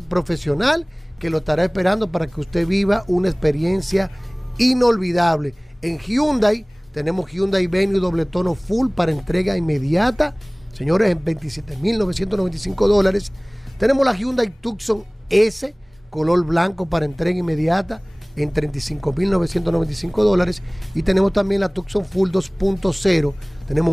profesional que lo estará esperando para que usted viva una experiencia inolvidable. En Hyundai tenemos Hyundai Venue doble tono full para entrega inmediata. Señores, en 27.995 dólares. Tenemos la Hyundai Tucson S, color blanco para entrega inmediata en 35.995 dólares. Y tenemos también la Tucson Full 2.0. Tenemos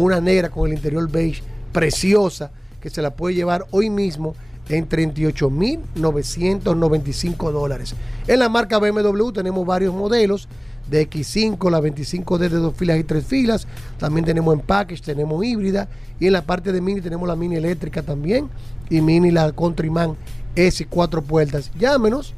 una negra con el interior beige preciosa que se la puede llevar hoy mismo en 38.995 dólares. En la marca BMW tenemos varios modelos de X5, la 25D de dos filas y tres filas. También tenemos en package, tenemos híbrida. Y en la parte de mini tenemos la mini eléctrica también. Y mini la Countryman S cuatro puertas. Llámenos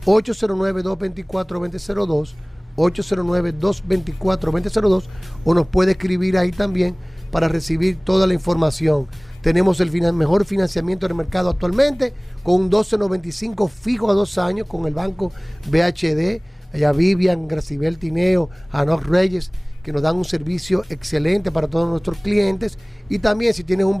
809-224-2002. 809-224-2002 o nos puede escribir ahí también para recibir toda la información. Tenemos el mejor financiamiento del mercado actualmente con un 1295 fijo a dos años con el banco BHD, allá Vivian, Gracibel Tineo, Anoc Reyes, que nos dan un servicio excelente para todos nuestros clientes. Y también si tienes un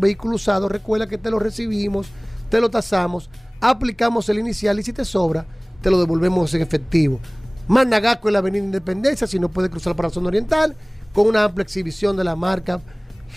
vehículo usado, recuerda que te lo recibimos, te lo tasamos, aplicamos el inicial y si te sobra, te lo devolvemos en efectivo. Managaco en la Avenida Independencia, si no puede cruzar para la zona oriental, con una amplia exhibición de la marca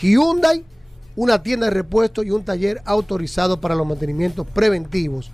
Hyundai, una tienda de repuestos y un taller autorizado para los mantenimientos preventivos.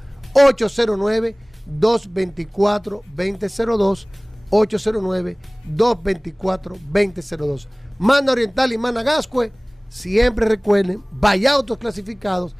809-224-2002. 809-224-2002. Manda Oriental y Managascue, siempre recuerden, vaya autos clasificados,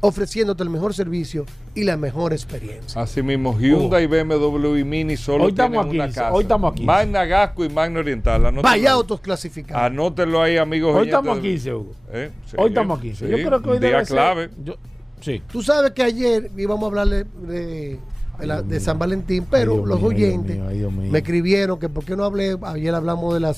ofreciéndote el mejor servicio y la mejor experiencia. Así mismo, Hyundai, BMW y Mini solo Hoy estamos tienen a una 15, casa. hoy estamos a 15. Magna Gasco y Magna Oriental. Anótenlo Vaya autos clasificados. Anótenlo ahí, amigos. Hoy estamos a del- 15, Hugo. Eh, sí, Hoy estamos a 15. Yo sí, creo que hoy un día debe ser- clave. yo- sí. Tú sabes que ayer íbamos a hablarle de, de la- de San Valentín, pero los mío, ay, Dios oyentes mío, ay, Dios mío. me escribieron que por qué no hablé, ayer hablamos de la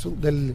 del,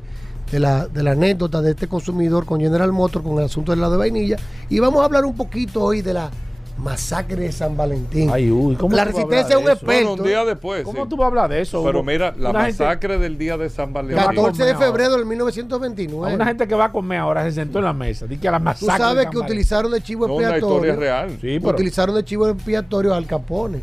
de la, de la anécdota de este consumidor con General Motors con el asunto del lado de vainilla. Y vamos a hablar un poquito hoy de la masacre de San Valentín. Ay, uy, ¿cómo la tú a resistencia es un de experto. Bueno, un día después. ¿Cómo sí. tú vas a hablar de eso? Pero Hugo? mira, la Una gente- masacre del día de San Valentín. 14 de febrero del a 1929. una gente que va a comer ahora se sentó en la mesa. Di que a la Tú masacre. de sabes San que Valentín. utilizaron de chivo No, una expiatorio. historia real. Sí, pero- Utilizaron de chivo expiatorio al Capone.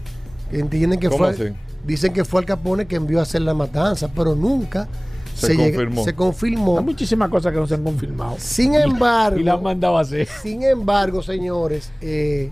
Entienden que ¿Cómo fue. así? Dicen que fue al Capone que envió a hacer la matanza, pero nunca Se llega- confirmó. se confirmó. Hay muchísimas cosas que no se han confirmado. Sin embargo, Y la han mandado a hacer. sin embargo, señores, eh,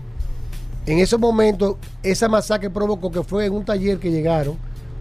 en esos momentos, esa masacre provocó que fue en un taller que llegaron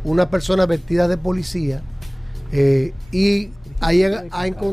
unas personas vestidas de policía eh, y ahí,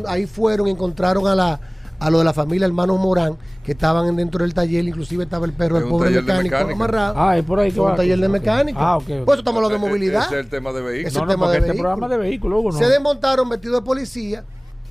ahí fueron, encontraron a la a lo de la familia hermanos Morán que estaban dentro del taller, inclusive estaba el perro Es del pobre de mecánico, amarrado. Ah, es por ahí que va un taller de mecánica. Ah, ok, ok. Pues estamos hablando de Ese movilidad. es el tema de vehículos. Ese No, no, tema de este programa de vehículos, no. Se desmontaron vestidos de policía,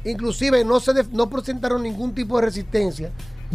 inclusive no se no presentaron ningún tipo de resistencia.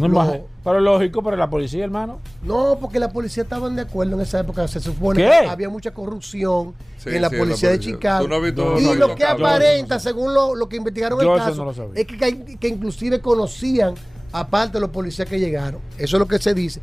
No más- pero lógico, pero la policía, hermano. no, porque la policía estaban de acuerdo en esa época. Se supone ¿Qué? que había mucha corrupción Sí, en la sí, policía de policía. Chicago. No y lo que aparenta, según lo, lo que investigaron Yo el caso, lo es que, que, inclusive conocían, aparte de los policías que llegaron. Eso es lo que se dice.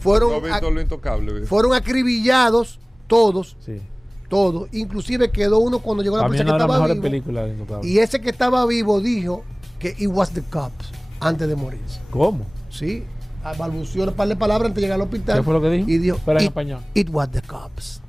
Fueron, No has visto a- lo intocable. ¿viste? fueron acribillados todos, Sí. todos. Inclusive quedó uno cuando llegó la policía que estaba vivo. Intocable. Y ese que estaba vivo dijo que it was the cops antes de morirse. ¿Cómo? Sí, ah, balbuceó un par de palabras antes de llegar al hospital. ¿Qué fue lo que dijo? Y dijo, Pero en it, español. it was the cops.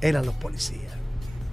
Eran los policías.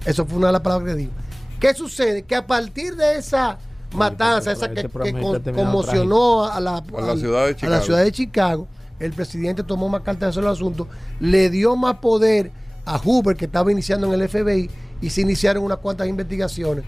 Eso fue una de las palabras que dijo. ¿Qué sucede? Que a partir de esa matanza, esa que, que con- conmocionó a la, A la al- ciudad de a la Chicago. ciudad de Chicago, el presidente tomó más cartas sobre el asunto, le dio más poder a Hoover, que estaba iniciando en el FBI, y se iniciaron unas cuantas investigaciones.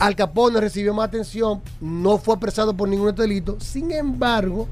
Al Capone recibió más atención, no fue apresado por ningún delito. Sin embargo,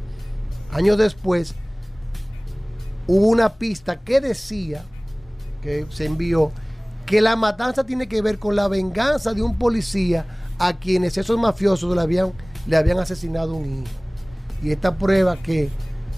años después, hubo una pista que decía, que se envió, que la matanza tiene que ver con la venganza de un policía a quienes esos mafiosos le habían, le habían asesinado un hijo. Y esta prueba que,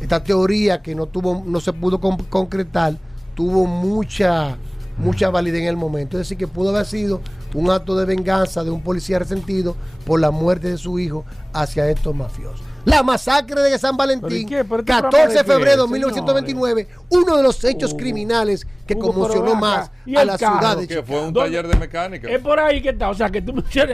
esta teoría que no tuvo, no se pudo con- concretar, tuvo mucha, mucha validez en el momento. Es decir, que pudo haber sido un acto de venganza de un policía resentido por la muerte de su hijo hacia estos mafiosos. La masacre de San Valentín, ¿Pero y qué? ¿Pero este 14 programa de febrero de señores? 1929, uno de los hechos Hugo, criminales que Hugo, pero conmocionó más ¿y a la carro? ciudad de Que Chicago. fue un ¿Dónde? taller de mecánica. Es por ahí que está. O sea, que tú me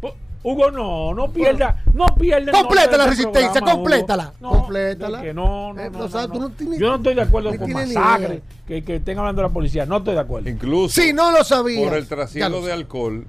po- Hugo, no, no pierda, no pierda. Completa la resistencia, programa, complétala, No, complétala. que no, no, Eh, no, o sea, no, tú no. no tienes- Yo no estoy de acuerdo con masacre que, que estén hablando de la policía. No estoy de acuerdo. Incluso Si no lo sabías. por el trasiego de alcohol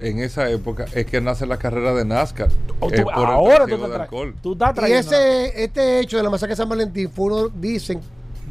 en esa época es que nace la carrera de NASCAR. O Es tú- el ahora tú, te de alcohol. tú estás Y ese, este hecho de la masacre de San Valentín fue uno, dicen,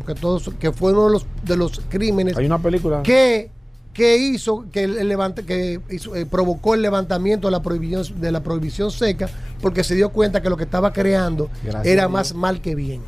que todos, que fue uno de los, de los crímenes Hay una película. que, que hizo, que, el, levanta, que hizo, eh, provocó el levantamiento de la prohibición, de la prohibición seca, porque se dio cuenta que lo que estaba creando Gracias era más mal que bien.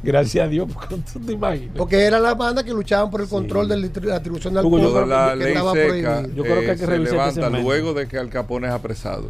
Gracias a Dios, porque tú te imaginas. Porque era la banda que luchaban por el control de la distribución de alcohol yo la que ley estaba seca prohibido. Yo creo que hay eh, que se revisar este levanta luego de que Al Capone es apresado.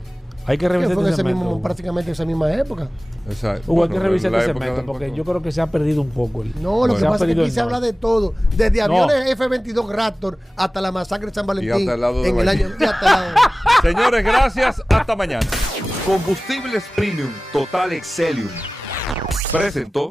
Hay que revisar fue este ese mismo, segmento. prácticamente en esa misma época. Exacto. Hugo, hay que Bueno, revisar este segmento porque yo creo que se ha perdido un poco. El, No, lo se que ha pasa es que perdido aquí se habla de todo, desde No. aviones F-22 Raptor hasta la masacre de San Valentín hasta el lado de en el año y hasta el lado- Señores, gracias. Hasta mañana. Combustibles Premium Total Excelium presentó